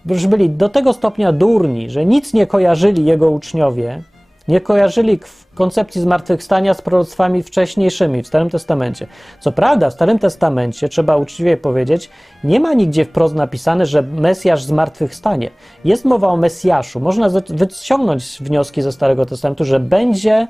już byli do tego stopnia durni, że nic nie kojarzyli jego uczniowie, nie kojarzyli koncepcji zmartwychwstania z proroctwami wcześniejszymi w Starym Testamencie. Co prawda, w Starym Testamencie, trzeba uczciwie powiedzieć, nie ma nigdzie wprost napisane, że Mesjasz zmartwychwstanie. Jest mowa o Mesjaszu. Można wyciągnąć wnioski ze Starego Testamentu, że będzie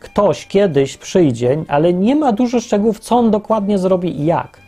ktoś kiedyś przyjdzie, ale nie ma dużo szczegółów, co on dokładnie zrobi i jak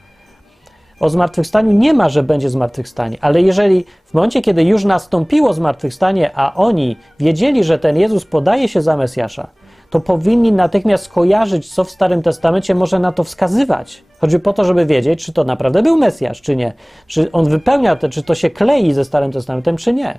o zmartwychwstaniu nie ma, że będzie zmartwychwstanie, ale jeżeli w momencie, kiedy już nastąpiło zmartwychwstanie, a oni wiedzieli, że ten Jezus podaje się za Mesjasza, to powinni natychmiast kojarzyć, co w Starym Testamencie może na to wskazywać. Chodzi po to, żeby wiedzieć, czy to naprawdę był Mesjasz, czy nie. Czy on wypełnia to, czy to się klei ze Starym Testamentem, czy nie.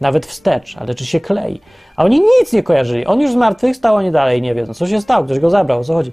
Nawet wstecz, ale czy się klei. A oni nic nie kojarzyli. On już zmartwychwstał, oni dalej nie wiedzą, co się stało, ktoś go zabrał, o co chodzi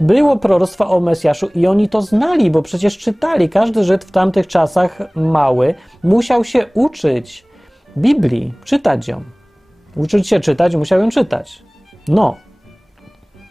było proroctwo o Mesjaszu i oni to znali, bo przecież czytali. Każdy Żyd w tamtych czasach mały musiał się uczyć Biblii, czytać ją. Uczyć się czytać, musiał ją czytać. No.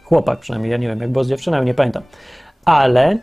Chłopak przynajmniej, ja nie wiem, jak było z dziewczyną, nie pamiętam. Ale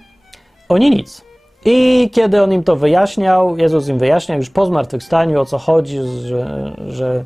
oni nic. I kiedy on im to wyjaśniał, Jezus im wyjaśniał już po zmartwychwstaniu, o co chodzi, że, że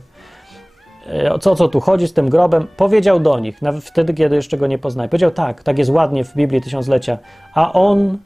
co, co tu chodzi z tym grobem, powiedział do nich, nawet wtedy, kiedy jeszcze go nie poznali. Powiedział tak, tak jest ładnie w Biblii Tysiąclecia, a on,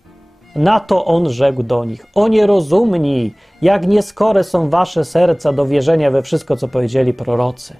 na to on rzekł do nich, o nierozumni, jak nieskore są wasze serca do wierzenia we wszystko, co powiedzieli prorocy.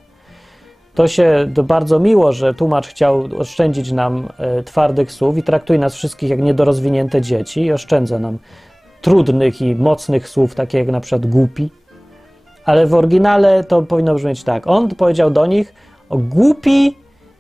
To się to bardzo miło, że tłumacz chciał oszczędzić nam e, twardych słów i traktuje nas wszystkich jak niedorozwinięte dzieci i oszczędza nam trudnych i mocnych słów, takie jak na przykład głupi ale w oryginale to powinno brzmieć tak. On powiedział do nich o głupi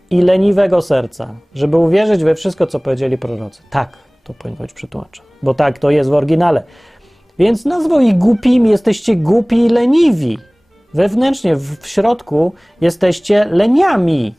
i leniwego serca, żeby uwierzyć we wszystko, co powiedzieli prorocy. Tak, to powinno być przetłumaczone, bo tak to jest w oryginale. Więc nazwał ich głupimi, jesteście głupi i leniwi. Wewnętrznie, w, w środku jesteście leniami,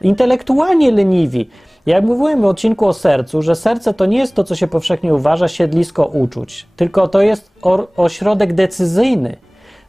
intelektualnie leniwi. Jak mówiłem w odcinku o sercu, że serce to nie jest to, co się powszechnie uważa, siedlisko uczuć, tylko to jest ośrodek decyzyjny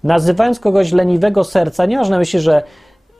Nazywając kogoś leniwego serca, nie masz na myśli, że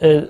y,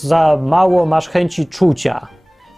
za mało masz chęci czucia,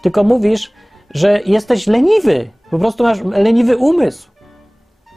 tylko mówisz, że jesteś leniwy, po prostu masz leniwy umysł.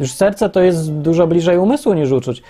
Już serce to jest dużo bliżej umysłu niż uczuć.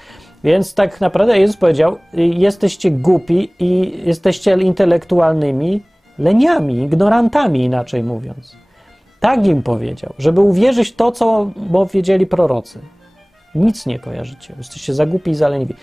Więc tak naprawdę Jezus powiedział: Jesteście głupi i jesteście intelektualnymi leniami, ignorantami, inaczej mówiąc. Tak im powiedział, żeby uwierzyć to, co powiedzieli prorocy. Nic nie kojarzycie. Jesteście za głupi i za leniwi.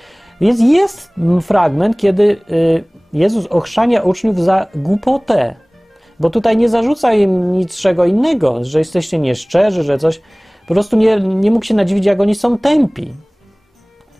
Więc jest fragment, kiedy y, Jezus ochrzania uczniów za głupotę. Bo tutaj nie zarzuca im niczego innego, że jesteście nieszczerzy, że coś. Po prostu nie, nie mógł się nadziwić, jak oni są tępi.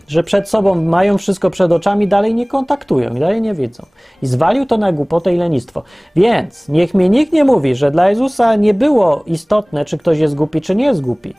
Że przed sobą mają wszystko przed oczami, dalej nie kontaktują i dalej nie wiedzą. I zwalił to na głupotę i lenistwo. Więc niech mnie nikt nie mówi, że dla Jezusa nie było istotne, czy ktoś jest głupi, czy nie jest głupi.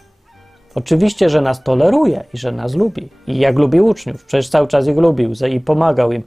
Oczywiście, że nas toleruje i że nas lubi. I jak lubi uczniów, przecież cały czas ich lubił i pomagał im.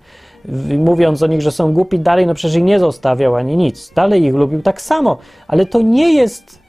Mówiąc o nich, że są głupi, dalej no przecież ich nie zostawiał ani nic. Dalej ich lubił tak samo, ale to nie jest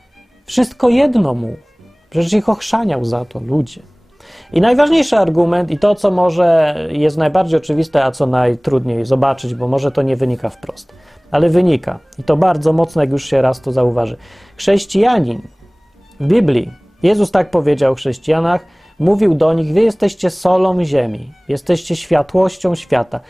wszystko jedno mu. Przecież ich ochrzaniał za to ludzie. I najważniejszy argument, i to, co może jest najbardziej oczywiste, a co najtrudniej zobaczyć, bo może to nie wynika wprost, ale wynika, i to bardzo mocno, jak już się raz to zauważy. Chrześcijanin w Biblii Jezus tak powiedział chrześcijanach, mówił do nich: Wy jesteście solą ziemi, jesteście światłością świata.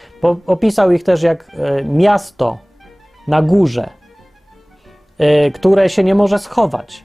Opisał ich też jak e, miasto na górze, e, które się nie może schować.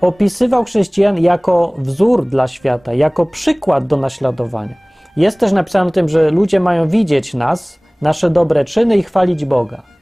opisywał chrześcijan jako wzór dla świata, jako przykład do naśladowania. Jest też napisane o tym, że ludzie mają widzieć nas, nasze dobre czyny i chwalić Boga.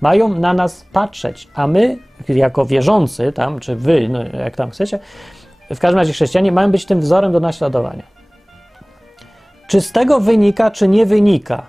Mają na nas patrzeć, a my, jako wierzący, tam, czy wy, no, jak tam chcecie, w każdym razie chrześcijanie, mają być tym wzorem do naśladowania. Czy z tego wynika, czy nie wynika,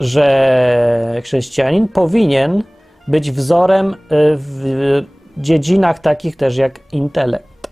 że chrześcijanin powinien być wzorem y, w dziedzinach takich też jak intelekt,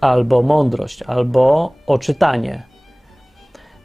albo mądrość, albo oczytanie.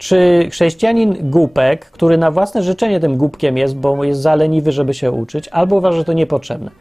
Czy chrześcijanin głupek, który na własne życzenie tym głupkiem jest, bo jest zaleniwy, żeby się uczyć, albo uważa, że to niepotrzebne.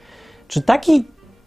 Czy taki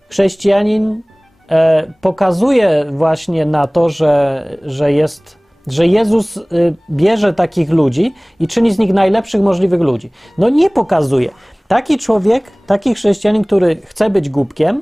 chrześcijanin e, pokazuje właśnie na to, że, że jest że Jezus y, bierze takich ludzi i czyni z nich najlepszych możliwych ludzi. No nie pokazuje. Taki człowiek, taki chrześcijanin, który chce być głupkiem,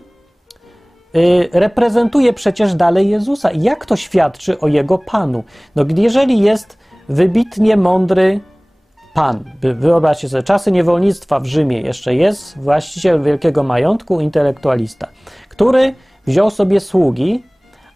y, reprezentuje przecież dalej Jezusa. Jak to świadczy o jego Panu? No jeżeli jest wybitnie mądry Pan, wyobraźcie sobie, czasy niewolnictwa w Rzymie jeszcze jest właściciel wielkiego majątku, intelektualista, który wziął sobie sługi,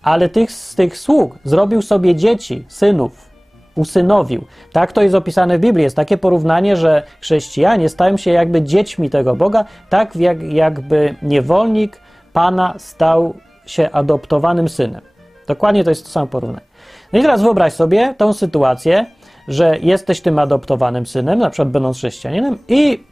ale tych, z tych sług zrobił sobie dzieci, synów, usynowił. Tak to jest opisane w Biblii. Jest takie porównanie, że chrześcijanie stają się jakby dziećmi tego Boga, tak jak, jakby niewolnik Pana stał się adoptowanym synem. Dokładnie to jest to samo porównanie. No i teraz wyobraź sobie tą sytuację, że jesteś tym adoptowanym synem, na przykład będąc chrześcijaninem i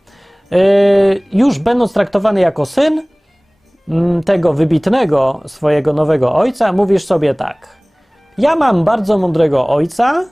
yy, już będąc traktowany jako syn, Mm, tego wybitnego swojego nowego ojca, mówisz sobie tak: Ja mam bardzo mądrego ojca,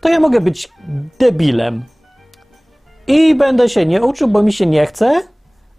to ja mogę być debilem. I będę się nie uczył, bo mi się nie chce,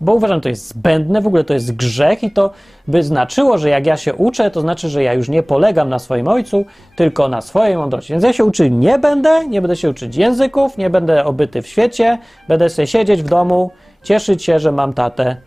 bo uważam, że to jest zbędne, w ogóle to jest grzech i to by znaczyło, że jak ja się uczę, to znaczy, że ja już nie polegam na swoim ojcu, tylko na swojej mądrości. Więc ja się uczyć nie będę, nie będę się uczyć języków, nie będę obyty w świecie, będę sobie siedzieć w domu, cieszyć się, że mam tatę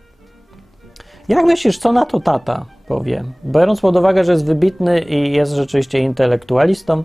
jak myślisz, co na to tata powie? Biorąc pod uwagę, że jest wybitny i jest rzeczywiście intelektualistą,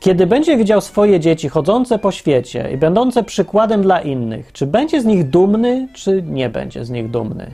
kiedy będzie widział swoje dzieci chodzące po świecie i będące przykładem dla innych, czy będzie z nich dumny, czy nie będzie z nich dumny?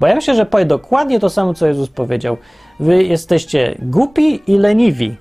Bo ja myślę, że powie dokładnie to samo, co Jezus powiedział. Wy jesteście głupi i leniwi.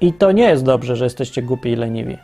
I to nie jest dobrze, że jesteście głupi i leniwi.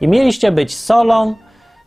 I mieliście być solą,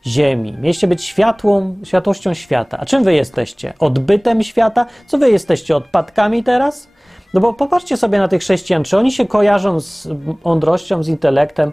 ziemi. Mieliście być światłą, światłością świata. A czym wy jesteście? Odbytem świata? Co wy jesteście? Odpadkami teraz? No bo popatrzcie sobie na tych chrześcijan, czy oni się kojarzą z mądrością, z intelektem.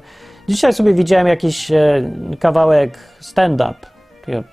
Dzisiaj sobie widziałem jakiś e, kawałek stand-up,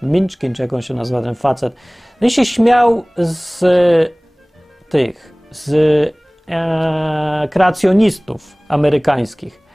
Minczkin, czy jak on się nazywa, ten facet. No i się śmiał z e, tych, z e, kreacjonistów amerykańskich.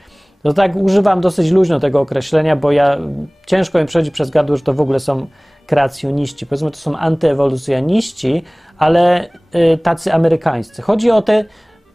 No tak używam dosyć luźno tego określenia, bo ja ciężko mi przejść przez gardło, że to w ogóle są kreacjoniści. Powiedzmy, to są antyewolucjoniści, ale y, tacy amerykańscy. Chodzi o te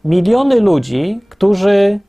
miliony ludzi, którzy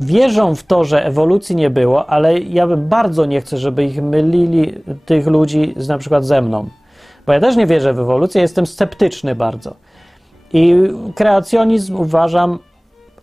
wierzą w to, że ewolucji nie było, ale ja bardzo nie chcę, żeby ich mylili, tych ludzi z, na przykład ze mną. Bo ja też nie wierzę w ewolucję, jestem sceptyczny bardzo. I kreacjonizm uważam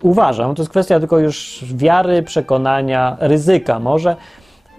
uważam, to jest kwestia tylko już wiary, przekonania, ryzyka może,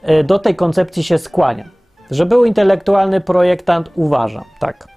e, do tej koncepcji się skłaniam. Że był intelektualny projektant, uważam, tak.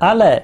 Ale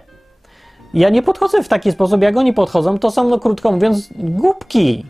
ja nie podchodzę w taki sposób, jak oni podchodzą, to są, no krótko mówiąc, głupki,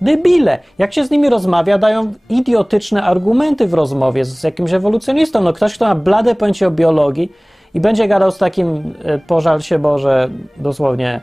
debile. Jak się z nimi rozmawia, dają idiotyczne argumenty w rozmowie z jakimś ewolucjonistą. No ktoś, kto ma blade pojęcie o biologii i będzie gadał z takim, e, pożal się Boże, dosłownie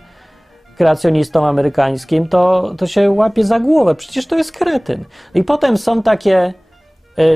kreacjonistom amerykańskim, to, to się łapie za głowę. Przecież to jest kretyn. I potem są takie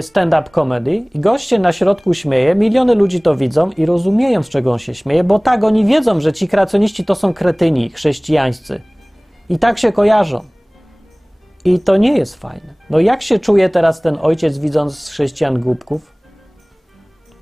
stand-up comedy i goście na środku śmieje, miliony ludzi to widzą i rozumieją, z czego on się śmieje, bo tak oni wiedzą, że ci kreacjoniści to są kretyni chrześcijańscy. I tak się kojarzą. I to nie jest fajne. No jak się czuje teraz ten ojciec, widząc chrześcijan głupków?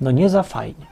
No nie za fajnie.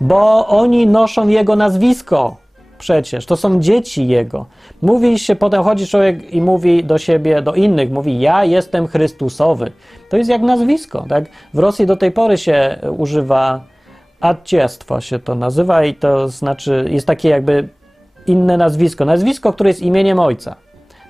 Bo oni noszą jego nazwisko. Przecież to są dzieci jego. Mówi się, potem chodzi człowiek i mówi do siebie, do innych, mówi: Ja jestem Chrystusowy. To jest jak nazwisko, tak? W Rosji do tej pory się używa atciestwo się to nazywa i to znaczy jest takie jakby inne nazwisko. Nazwisko, które jest imieniem ojca.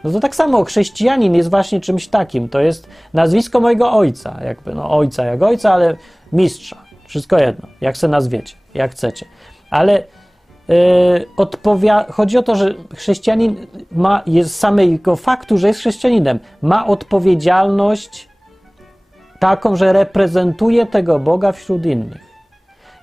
No to tak samo chrześcijanin jest właśnie czymś takim. To jest nazwisko mojego ojca, jakby no ojca jak ojca, ale mistrza. Wszystko jedno, jak se nazwiecie, jak chcecie. Ale Odpowia- chodzi o to, że chrześcijanin ma, jest samego faktu, że jest chrześcijaninem, ma odpowiedzialność taką, że reprezentuje tego Boga wśród innych.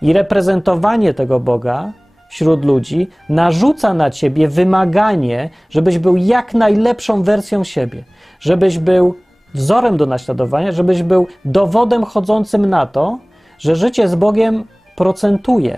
I reprezentowanie tego Boga wśród ludzi narzuca na ciebie wymaganie, żebyś był jak najlepszą wersją siebie, żebyś był wzorem do naśladowania, żebyś był dowodem chodzącym na to, że życie z Bogiem procentuje,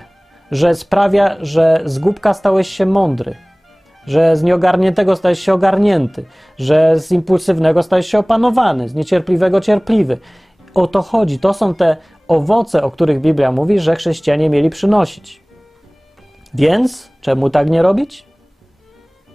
że sprawia, że z głupka stałeś się mądry, że z nieogarniętego stałeś się ogarnięty, że z impulsywnego stałeś się opanowany, z niecierpliwego cierpliwy. O to chodzi. To są te owoce, o których Biblia mówi, że chrześcijanie mieli przynosić. Więc czemu tak nie robić?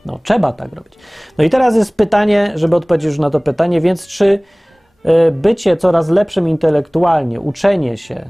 No, trzeba tak robić. No i teraz jest pytanie, żeby odpowiedzieć już na to pytanie, więc czy bycie coraz lepszym intelektualnie, uczenie się,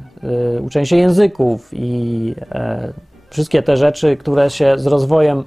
y, uczenie się języków i e, wszystkie te rzeczy, które się z rozwojem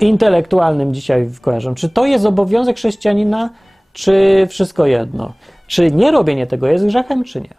intelektualnym dzisiaj kojarzą, czy to jest obowiązek chrześcijanina, czy wszystko jedno? Czy nie robienie tego jest grzechem, czy nie?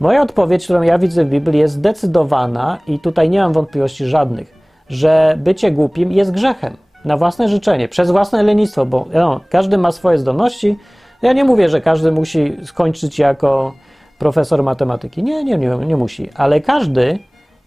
Moja odpowiedź, którą ja widzę w Biblii, jest zdecydowana i tutaj nie mam wątpliwości żadnych, że bycie głupim jest grzechem na własne życzenie, przez własne lenistwo, bo no, każdy ma swoje zdolności. Ja nie mówię, że każdy musi skończyć jako profesor matematyki. Nie, nie, nie, nie musi, ale każdy,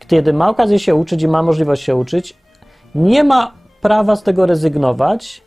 kiedy ma okazję się uczyć i ma możliwość się uczyć, nie ma prawa z tego rezygnować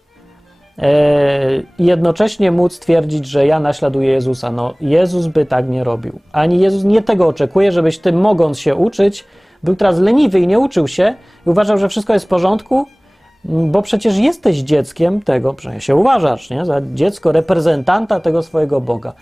i jednocześnie móc twierdzić, że ja naśladuję Jezusa. No, Jezus by tak nie robił. Ani Jezus nie tego oczekuje, żebyś ty, mogąc się uczyć, był teraz leniwy i nie uczył się i uważał, że wszystko jest w porządku, bo przecież jesteś dzieckiem tego, przynajmniej się uważasz, nie? za dziecko reprezentanta tego swojego Boga.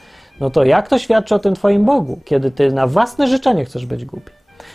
No to jak to świadczy o tym Twoim Bogu, kiedy Ty na własne życzenie chcesz być głupi?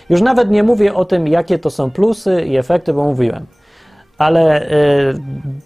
Już nawet nie mówię o tym, jakie to są plusy i efekty, bo mówiłem ale y,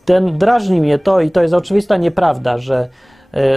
ten drażni mnie to i to jest oczywista nieprawda, że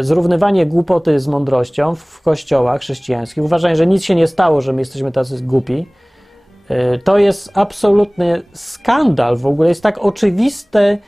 y, zrównywanie głupoty z mądrością w kościołach chrześcijańskich, uważanie, że nic się nie stało, że my jesteśmy tacy głupi, to jest absolutny skandal. W ogóle jest tak oczywiste,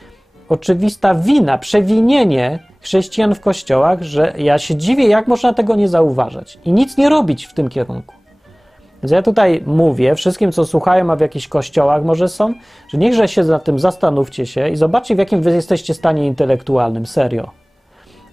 oczywista wina, przewinienie chrześcijan w kościołach, że ja się dziwię, jak można tego nie zauważać i nic nie robić w tym kierunku. Więc ja tutaj mówię wszystkim, co słuchają, a w jakichś kościołach może są, że niechże się nad tym zastanówcie się i zobaczcie, w jakim wy jesteście stanie intelektualnym, serio.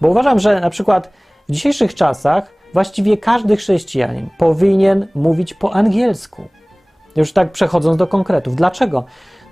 Bo uważam, że na przykład w dzisiejszych czasach właściwie każdy chrześcijanin powinien mówić po angielsku. Już tak przechodząc do konkretów. Dlaczego?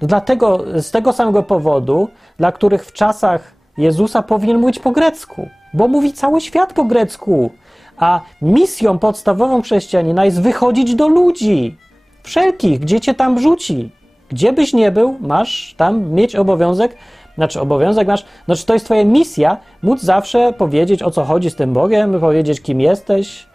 No dlatego, z tego samego powodu, dla których w czasach Jezusa powinien mówić po grecku, bo mówi cały świat po grecku. A misją podstawową chrześcijanina jest wychodzić do ludzi. Wszelkich, gdzie cię tam wrzuci. Gdzie byś nie był, masz tam mieć obowiązek, znaczy obowiązek masz, znaczy to jest twoja misja, móc zawsze powiedzieć o co chodzi z tym Bogiem, powiedzieć kim jesteś,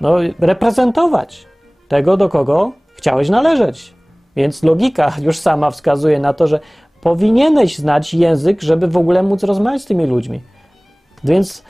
no reprezentować tego, do kogo chciałeś należeć. Więc logika już sama wskazuje na to, że powinieneś znać język, żeby w ogóle móc rozmawiać z tymi ludźmi. Więc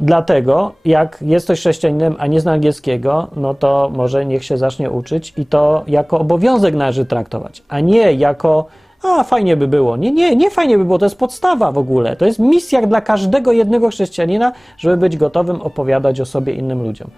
Dlatego, jak jesteś chrześcijaninem, a nie zna angielskiego, no to może niech się zacznie uczyć i to jako obowiązek należy traktować, a nie jako a fajnie by było. Nie, nie, nie fajnie by było, to jest podstawa w ogóle. To jest misja dla każdego jednego chrześcijanina, żeby być gotowym opowiadać o sobie innym ludziom.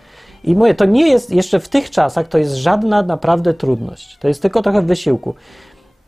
I mówię, to nie jest jeszcze w tych czasach, to jest żadna naprawdę trudność. To jest tylko trochę wysiłku.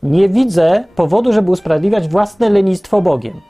Nie widzę powodu, żeby usprawiedliwiać własne lenistwo Bogiem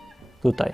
tutaj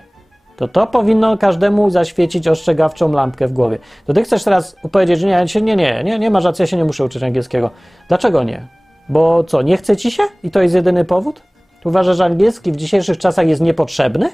to to powinno każdemu zaświecić ostrzegawczą lampkę w głowie. To ty chcesz teraz powiedzieć, że nie, nie, nie, nie, nie masz racji, ja się nie muszę uczyć angielskiego. Dlaczego nie? Bo co, nie chce ci się? I to jest jedyny powód? Uważasz, że angielski w dzisiejszych czasach jest niepotrzebny?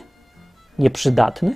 Nieprzydatny?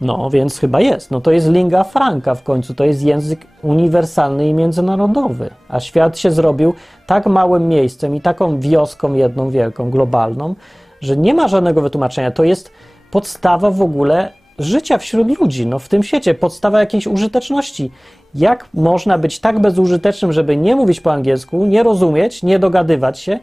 No, więc chyba jest. No to jest lingua franca w końcu, to jest język uniwersalny i międzynarodowy. A świat się zrobił tak małym miejscem i taką wioską jedną wielką, globalną, że nie ma żadnego wytłumaczenia. To jest podstawa w ogóle życia wśród ludzi, no w tym świecie, podstawa jakiejś użyteczności. Jak można być tak bezużytecznym, żeby nie mówić po angielsku, nie rozumieć, nie dogadywać się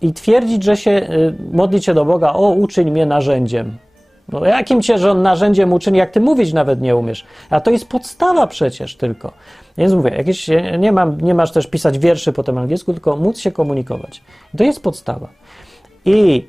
i twierdzić, że się y, modlić się do Boga, o uczyń mnie narzędziem. No jakim cię że on narzędziem uczyni, jak ty mówić nawet nie umiesz? A to jest podstawa przecież tylko. Więc mówię, jakieś, nie, mam, nie masz też pisać wierszy po tym angielsku, tylko móc się komunikować. To jest podstawa. I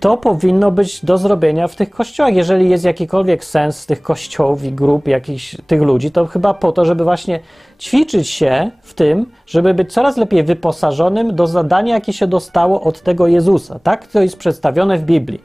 to powinno być do zrobienia w tych kościołach. Jeżeli jest jakikolwiek sens tych kościołów i grup jakichś tych ludzi, to chyba po to, żeby właśnie ćwiczyć się w tym, żeby być coraz lepiej wyposażonym do zadania, jakie się dostało od tego Jezusa. Tak to jest przedstawione w Biblii.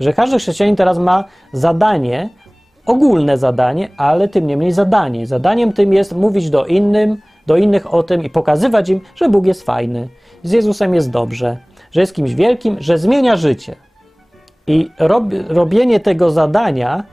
Że każdy chrześcijanin teraz ma zadanie, ogólne zadanie, ale tym niemniej zadanie. Zadaniem tym jest mówić do innym, do innych o tym i pokazywać im, że Bóg jest fajny, z Jezusem jest dobrze, że jest kimś wielkim, że zmienia życie. I rob, robienie tego zadania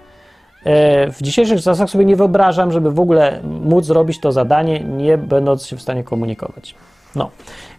e, w dzisiejszych czasach sobie nie wyobrażam, żeby w ogóle móc zrobić to zadanie, nie będąc się w stanie komunikować. No,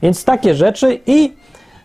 więc takie rzeczy i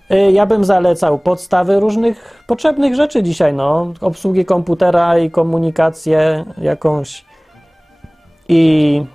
e, ja bym zalecał podstawy różnych potrzebnych rzeczy dzisiaj, no, obsługi komputera i komunikację jakąś. I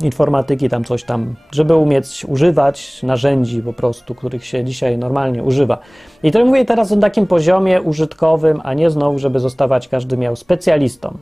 informatyki, tam coś tam, żeby umieć używać narzędzi po prostu, których się dzisiaj normalnie używa. I to mówię teraz o takim poziomie użytkowym, a nie znowu, żeby zostawać każdy miał specjalistą,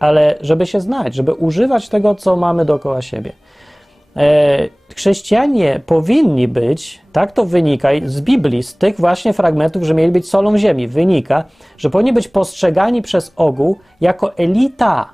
ale żeby się znać, żeby używać tego, co mamy dookoła siebie. E, chrześcijanie powinni być, tak to wynika z Biblii, z tych właśnie fragmentów, że mieli być solą ziemi, wynika, że powinni być postrzegani przez ogół jako elita,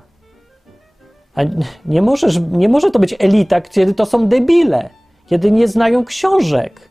nie, możesz, nie może to być elita, kiedy to są debile, kiedy nie znają książek,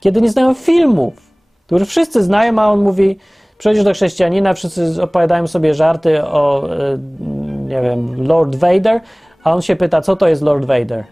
kiedy nie znają filmów, które wszyscy znają, a on mówi, przejdziesz do chrześcijanina, wszyscy opowiadają sobie żarty o, e, nie wiem, Lord Vader, a on się pyta, co to jest Lord Vader?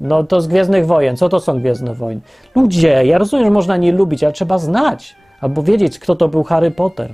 No to z Gwiezdnych Wojen. Co to są Gwiezdne Wojny? Ludzie, ja rozumiem, że można nie lubić, ale trzeba znać albo wiedzieć, kto to był Harry Potter.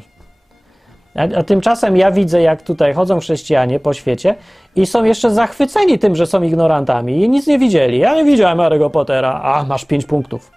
A, a, tymczasem ja widzę, jak tutaj chodzą chrześcijanie po świecie i są jeszcze zachwyceni tym, że są ignorantami i nic nie widzieli. Ja nie widziałem Harry'ego Pottera. A, masz pięć punktów.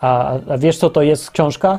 A, a wiesz, co to jest książka?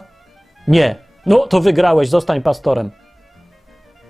Nie. No, to wygrałeś, zostań pastorem.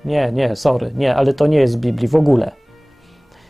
Nie, nie, sorry, nie, ale to nie jest z Biblii w ogóle.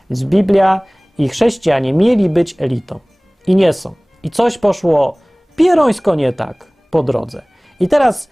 Więc Biblia i chrześcijanie mieli być elitą i nie są. I coś poszło pierońsko nie tak po drodze. I teraz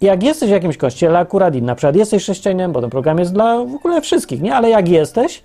jak jesteś w jakimś kościele, akurat i na przykład jesteś chrześcijaninem, bo ten program jest dla w ogóle wszystkich, nie? Ale jak jesteś,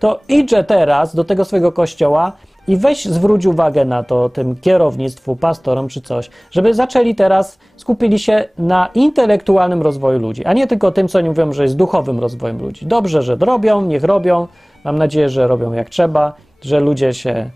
to idźże teraz do tego swojego kościoła i weź zwróć uwagę na to tym kierownictwu, pastorom czy coś, żeby zaczęli teraz, skupili się na intelektualnym rozwoju ludzi, a nie tylko tym, co oni mówią, że jest duchowym rozwojem ludzi. Dobrze, że robią, niech robią, mam nadzieję, że robią jak trzeba, że ludzie się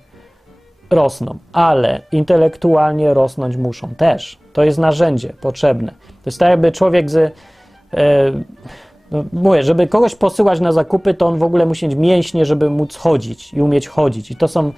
rosną, ale intelektualnie rosnąć muszą też. To jest narzędzie potrzebne. To jest tak, jakby człowiek z. E, no, mówię, żeby kogoś posyłać na zakupy, to on w ogóle musi mieć mięśnie, żeby móc chodzić i umieć chodzić. I to są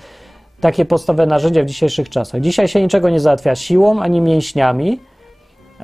takie podstawowe narzędzia w dzisiejszych czasach. Dzisiaj się niczego nie załatwia siłą ani mięśniami.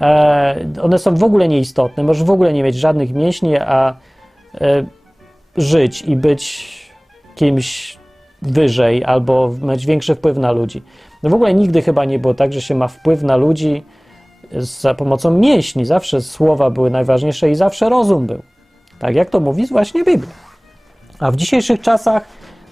E, one są w ogóle nieistotne. Możesz w ogóle nie mieć żadnych mięśni, a e, żyć i być kimś wyżej albo mieć większy wpływ na ludzi. No w ogóle nigdy chyba nie było tak, że się ma wpływ na ludzi za pomocą mięśni. Zawsze słowa były najważniejsze i zawsze rozum był. Tak jak to mówi właśnie Biblia. A w dzisiejszych czasach,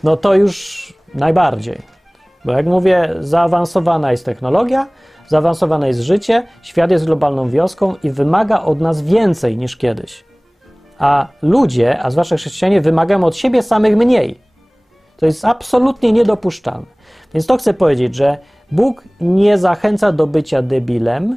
no to już najbardziej. Bo jak mówię, zaawansowana jest technologia, zaawansowane jest życie, świat jest globalną wioską i wymaga od nas więcej niż kiedyś. A ludzie, a zwłaszcza chrześcijanie, wymagają od siebie samych mniej. To jest absolutnie niedopuszczalne. Więc to chcę powiedzieć, że Bóg nie zachęca do bycia debilem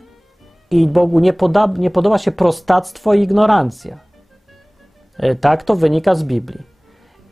i Bogu nie, poda, nie podoba się prostactwo i ignorancja. E, tak to wynika z Biblii.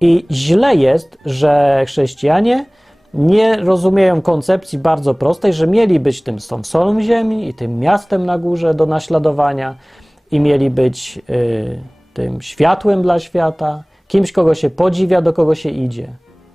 I źle jest, że chrześcijanie nie rozumieją koncepcji bardzo prostej, że mieli być tym tą solą ziemi i tym miastem na górze do naśladowania i mieli być y, tym światłem dla świata, kimś, kogo się podziwia, do kogo się idzie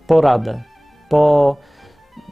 poradę, po,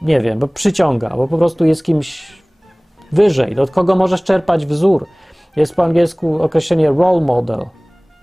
nie wiem, bo przyciąga, bo po prostu jest kimś wyżej, od kogo możesz czerpać wzór. Jest po angielsku określenie role model.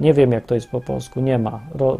Nie wiem, jak to jest po polsku, nie ma, ro,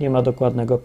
nie ma dokładnego.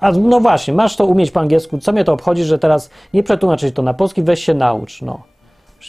A no właśnie, masz to umieć po angielsku, co mnie to obchodzi, że teraz nie przetłumaczyć to na polski, weź się naucz, no.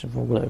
W ogóle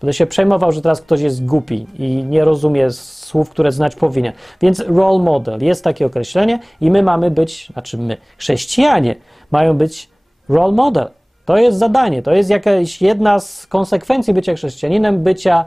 Będę się przejmował, że teraz ktoś jest głupi i nie rozumie słów, które znać powinien. Więc role model jest takie określenie i my mamy być, znaczy my, chrześcijanie, mają być role model. To jest zadanie, to jest jakaś jedna z konsekwencji bycia chrześcijaninem, bycia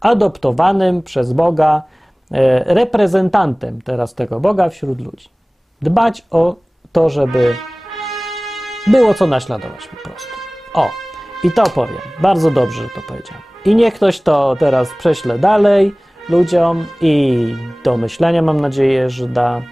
adoptowanym przez Boga, e, reprezentantem teraz tego Boga wśród ludzi. Dbać o to, żeby było co naśladować po prostu. O, I to powiem. Bardzo dobrze że to powiedziałem. I niech ktoś to teraz prześle dalej ludziom i do myślenia mam nadzieję, że da.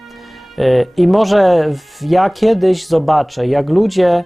Y, I może ja kiedyś zobaczę, jak ludzie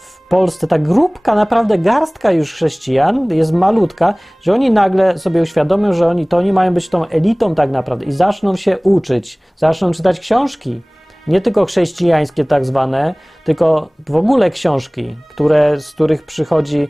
w Polsce, ta grupka, naprawdę garstka już chrześcijan, jest malutka, że oni nagle sobie uświadomią, że oni, to oni mają być tą elitą tak naprawdę i zaczną się uczyć, zaczną czytać książki. Nie tylko chrześcijańskie tak zwane, tylko w ogóle książki, które, z których przychodzi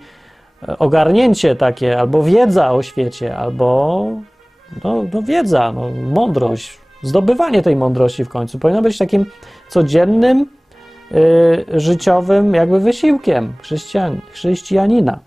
e, ogarnięcie takie, albo wiedza o świecie, albo no, no wiedza, no, mądrość, zdobywanie tej mądrości w końcu powinno być takim codziennym, y, życiowym jakby wysiłkiem chrześcijan, chrześcijanina.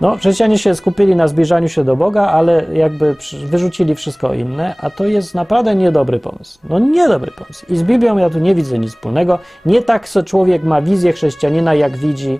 No, chrześcijanie się skupili na zbliżaniu się do Boga, ale jakby wyrzucili wszystko inne, a to jest naprawdę niedobry pomysł. No, niedobry pomysł. I z Biblią ja tu nie widzę nic wspólnego. Nie tak so człowiek ma wizję chrześcijanina, jak widzi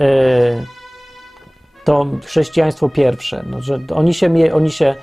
y, to chrześcijaństwo pierwsze. No, że oni się, oni się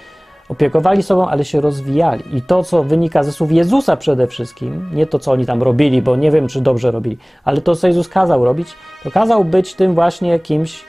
opiekowali sobą, ale się rozwijali. I to, co wynika ze słów Jezusa przede wszystkim, nie to, co oni tam robili, bo nie wiem, czy dobrze robili, ale to, co Jezus kazał robić, to kazał być tym właśnie kimś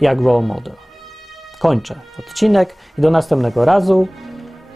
jak role model. Kończę odcinek i do następnego razu.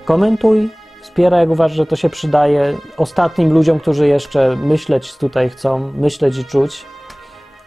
Komentuj, wspieraj, jak uważasz, że to się przydaje ostatnim ludziom, którzy jeszcze myśleć tutaj chcą, myśleć i czuć.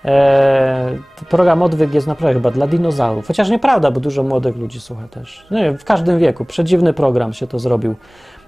Eee, program Odwyk jest naprawdę chyba dla dinozaurów. Chociaż nieprawda, bo dużo młodych ludzi słucha też. Nie wiem, w każdym wieku. Przedziwny program się to zrobił.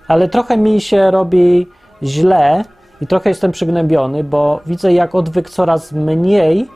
Ale trochę mi się robi źle i trochę jestem przygnębiony, bo widzę, jak odwyk coraz mniej,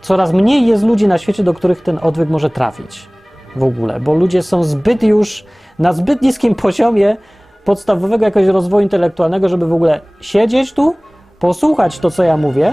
coraz mniej jest ludzi na świecie, do których ten odwyk może trafić w ogóle, bo ludzie są zbyt już na zbyt niskim poziomie podstawowego jakiegoś rozwoju intelektualnego, żeby w ogóle siedzieć tu, posłuchać to, co ja mówię,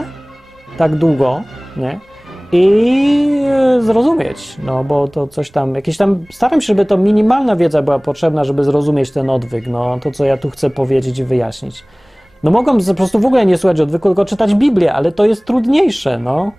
tak długo, nie? I e, zrozumieć, no bo to coś tam, jakieś tam, staram się, żeby to minimalna wiedza była potrzebna, żeby zrozumieć ten odwyk, no to, co ja tu chcę powiedzieć i wyjaśnić. No mogą po prostu w ogóle nie słuchać odwyku, tylko czytać Biblię, ale to jest trudniejsze, no.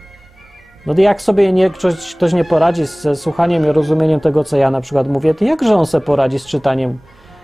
No jak sobie nie, ktoś, ktoś nie poradzi ze słuchaniem i rozumieniem tego, co ja na przykład mówię, to jakże on sobie poradzi z czytaniem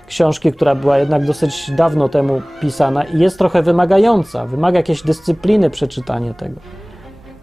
książki, która była jednak dosyć dawno temu pisana i jest trochę wymagająca, wymaga jakiejś dyscypliny przeczytanie tego.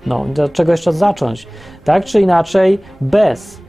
No, do czego jeszcze zacząć? Tak czy inaczej, bez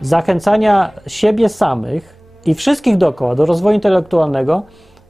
zachęcania siebie samych i wszystkich dookoła do rozwoju intelektualnego,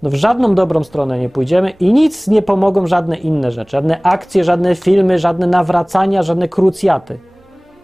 no w żadną dobrą stronę nie pójdziemy i nic nie pomogą żadne inne rzeczy, żadne akcje, żadne filmy, żadne nawracania, żadne krucjaty.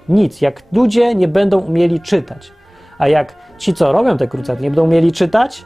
Nic. Jak ludzie nie będą umieli czytać, a jak ci, co robią te krucjaty, nie będą umieli czytać,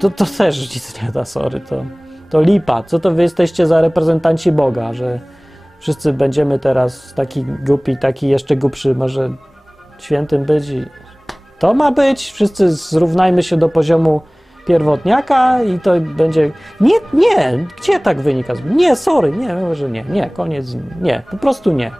to, to też nic nie da, sorry, to, to lipa. Co to wy jesteście za reprezentanci Boga, że wszyscy będziemy teraz taki głupi, taki jeszcze głupszy, może świętym być i to ma być, wszyscy zrównajmy się do poziomu pierwotniaka i to będzie... Nie, nie, gdzie tak wynika? Nie, sorry, nie, może nie, nie, koniec, nie, po prostu nie.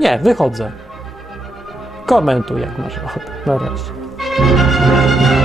Nie, wychodzę. Komentuj, jak masz ochotę. Na razie.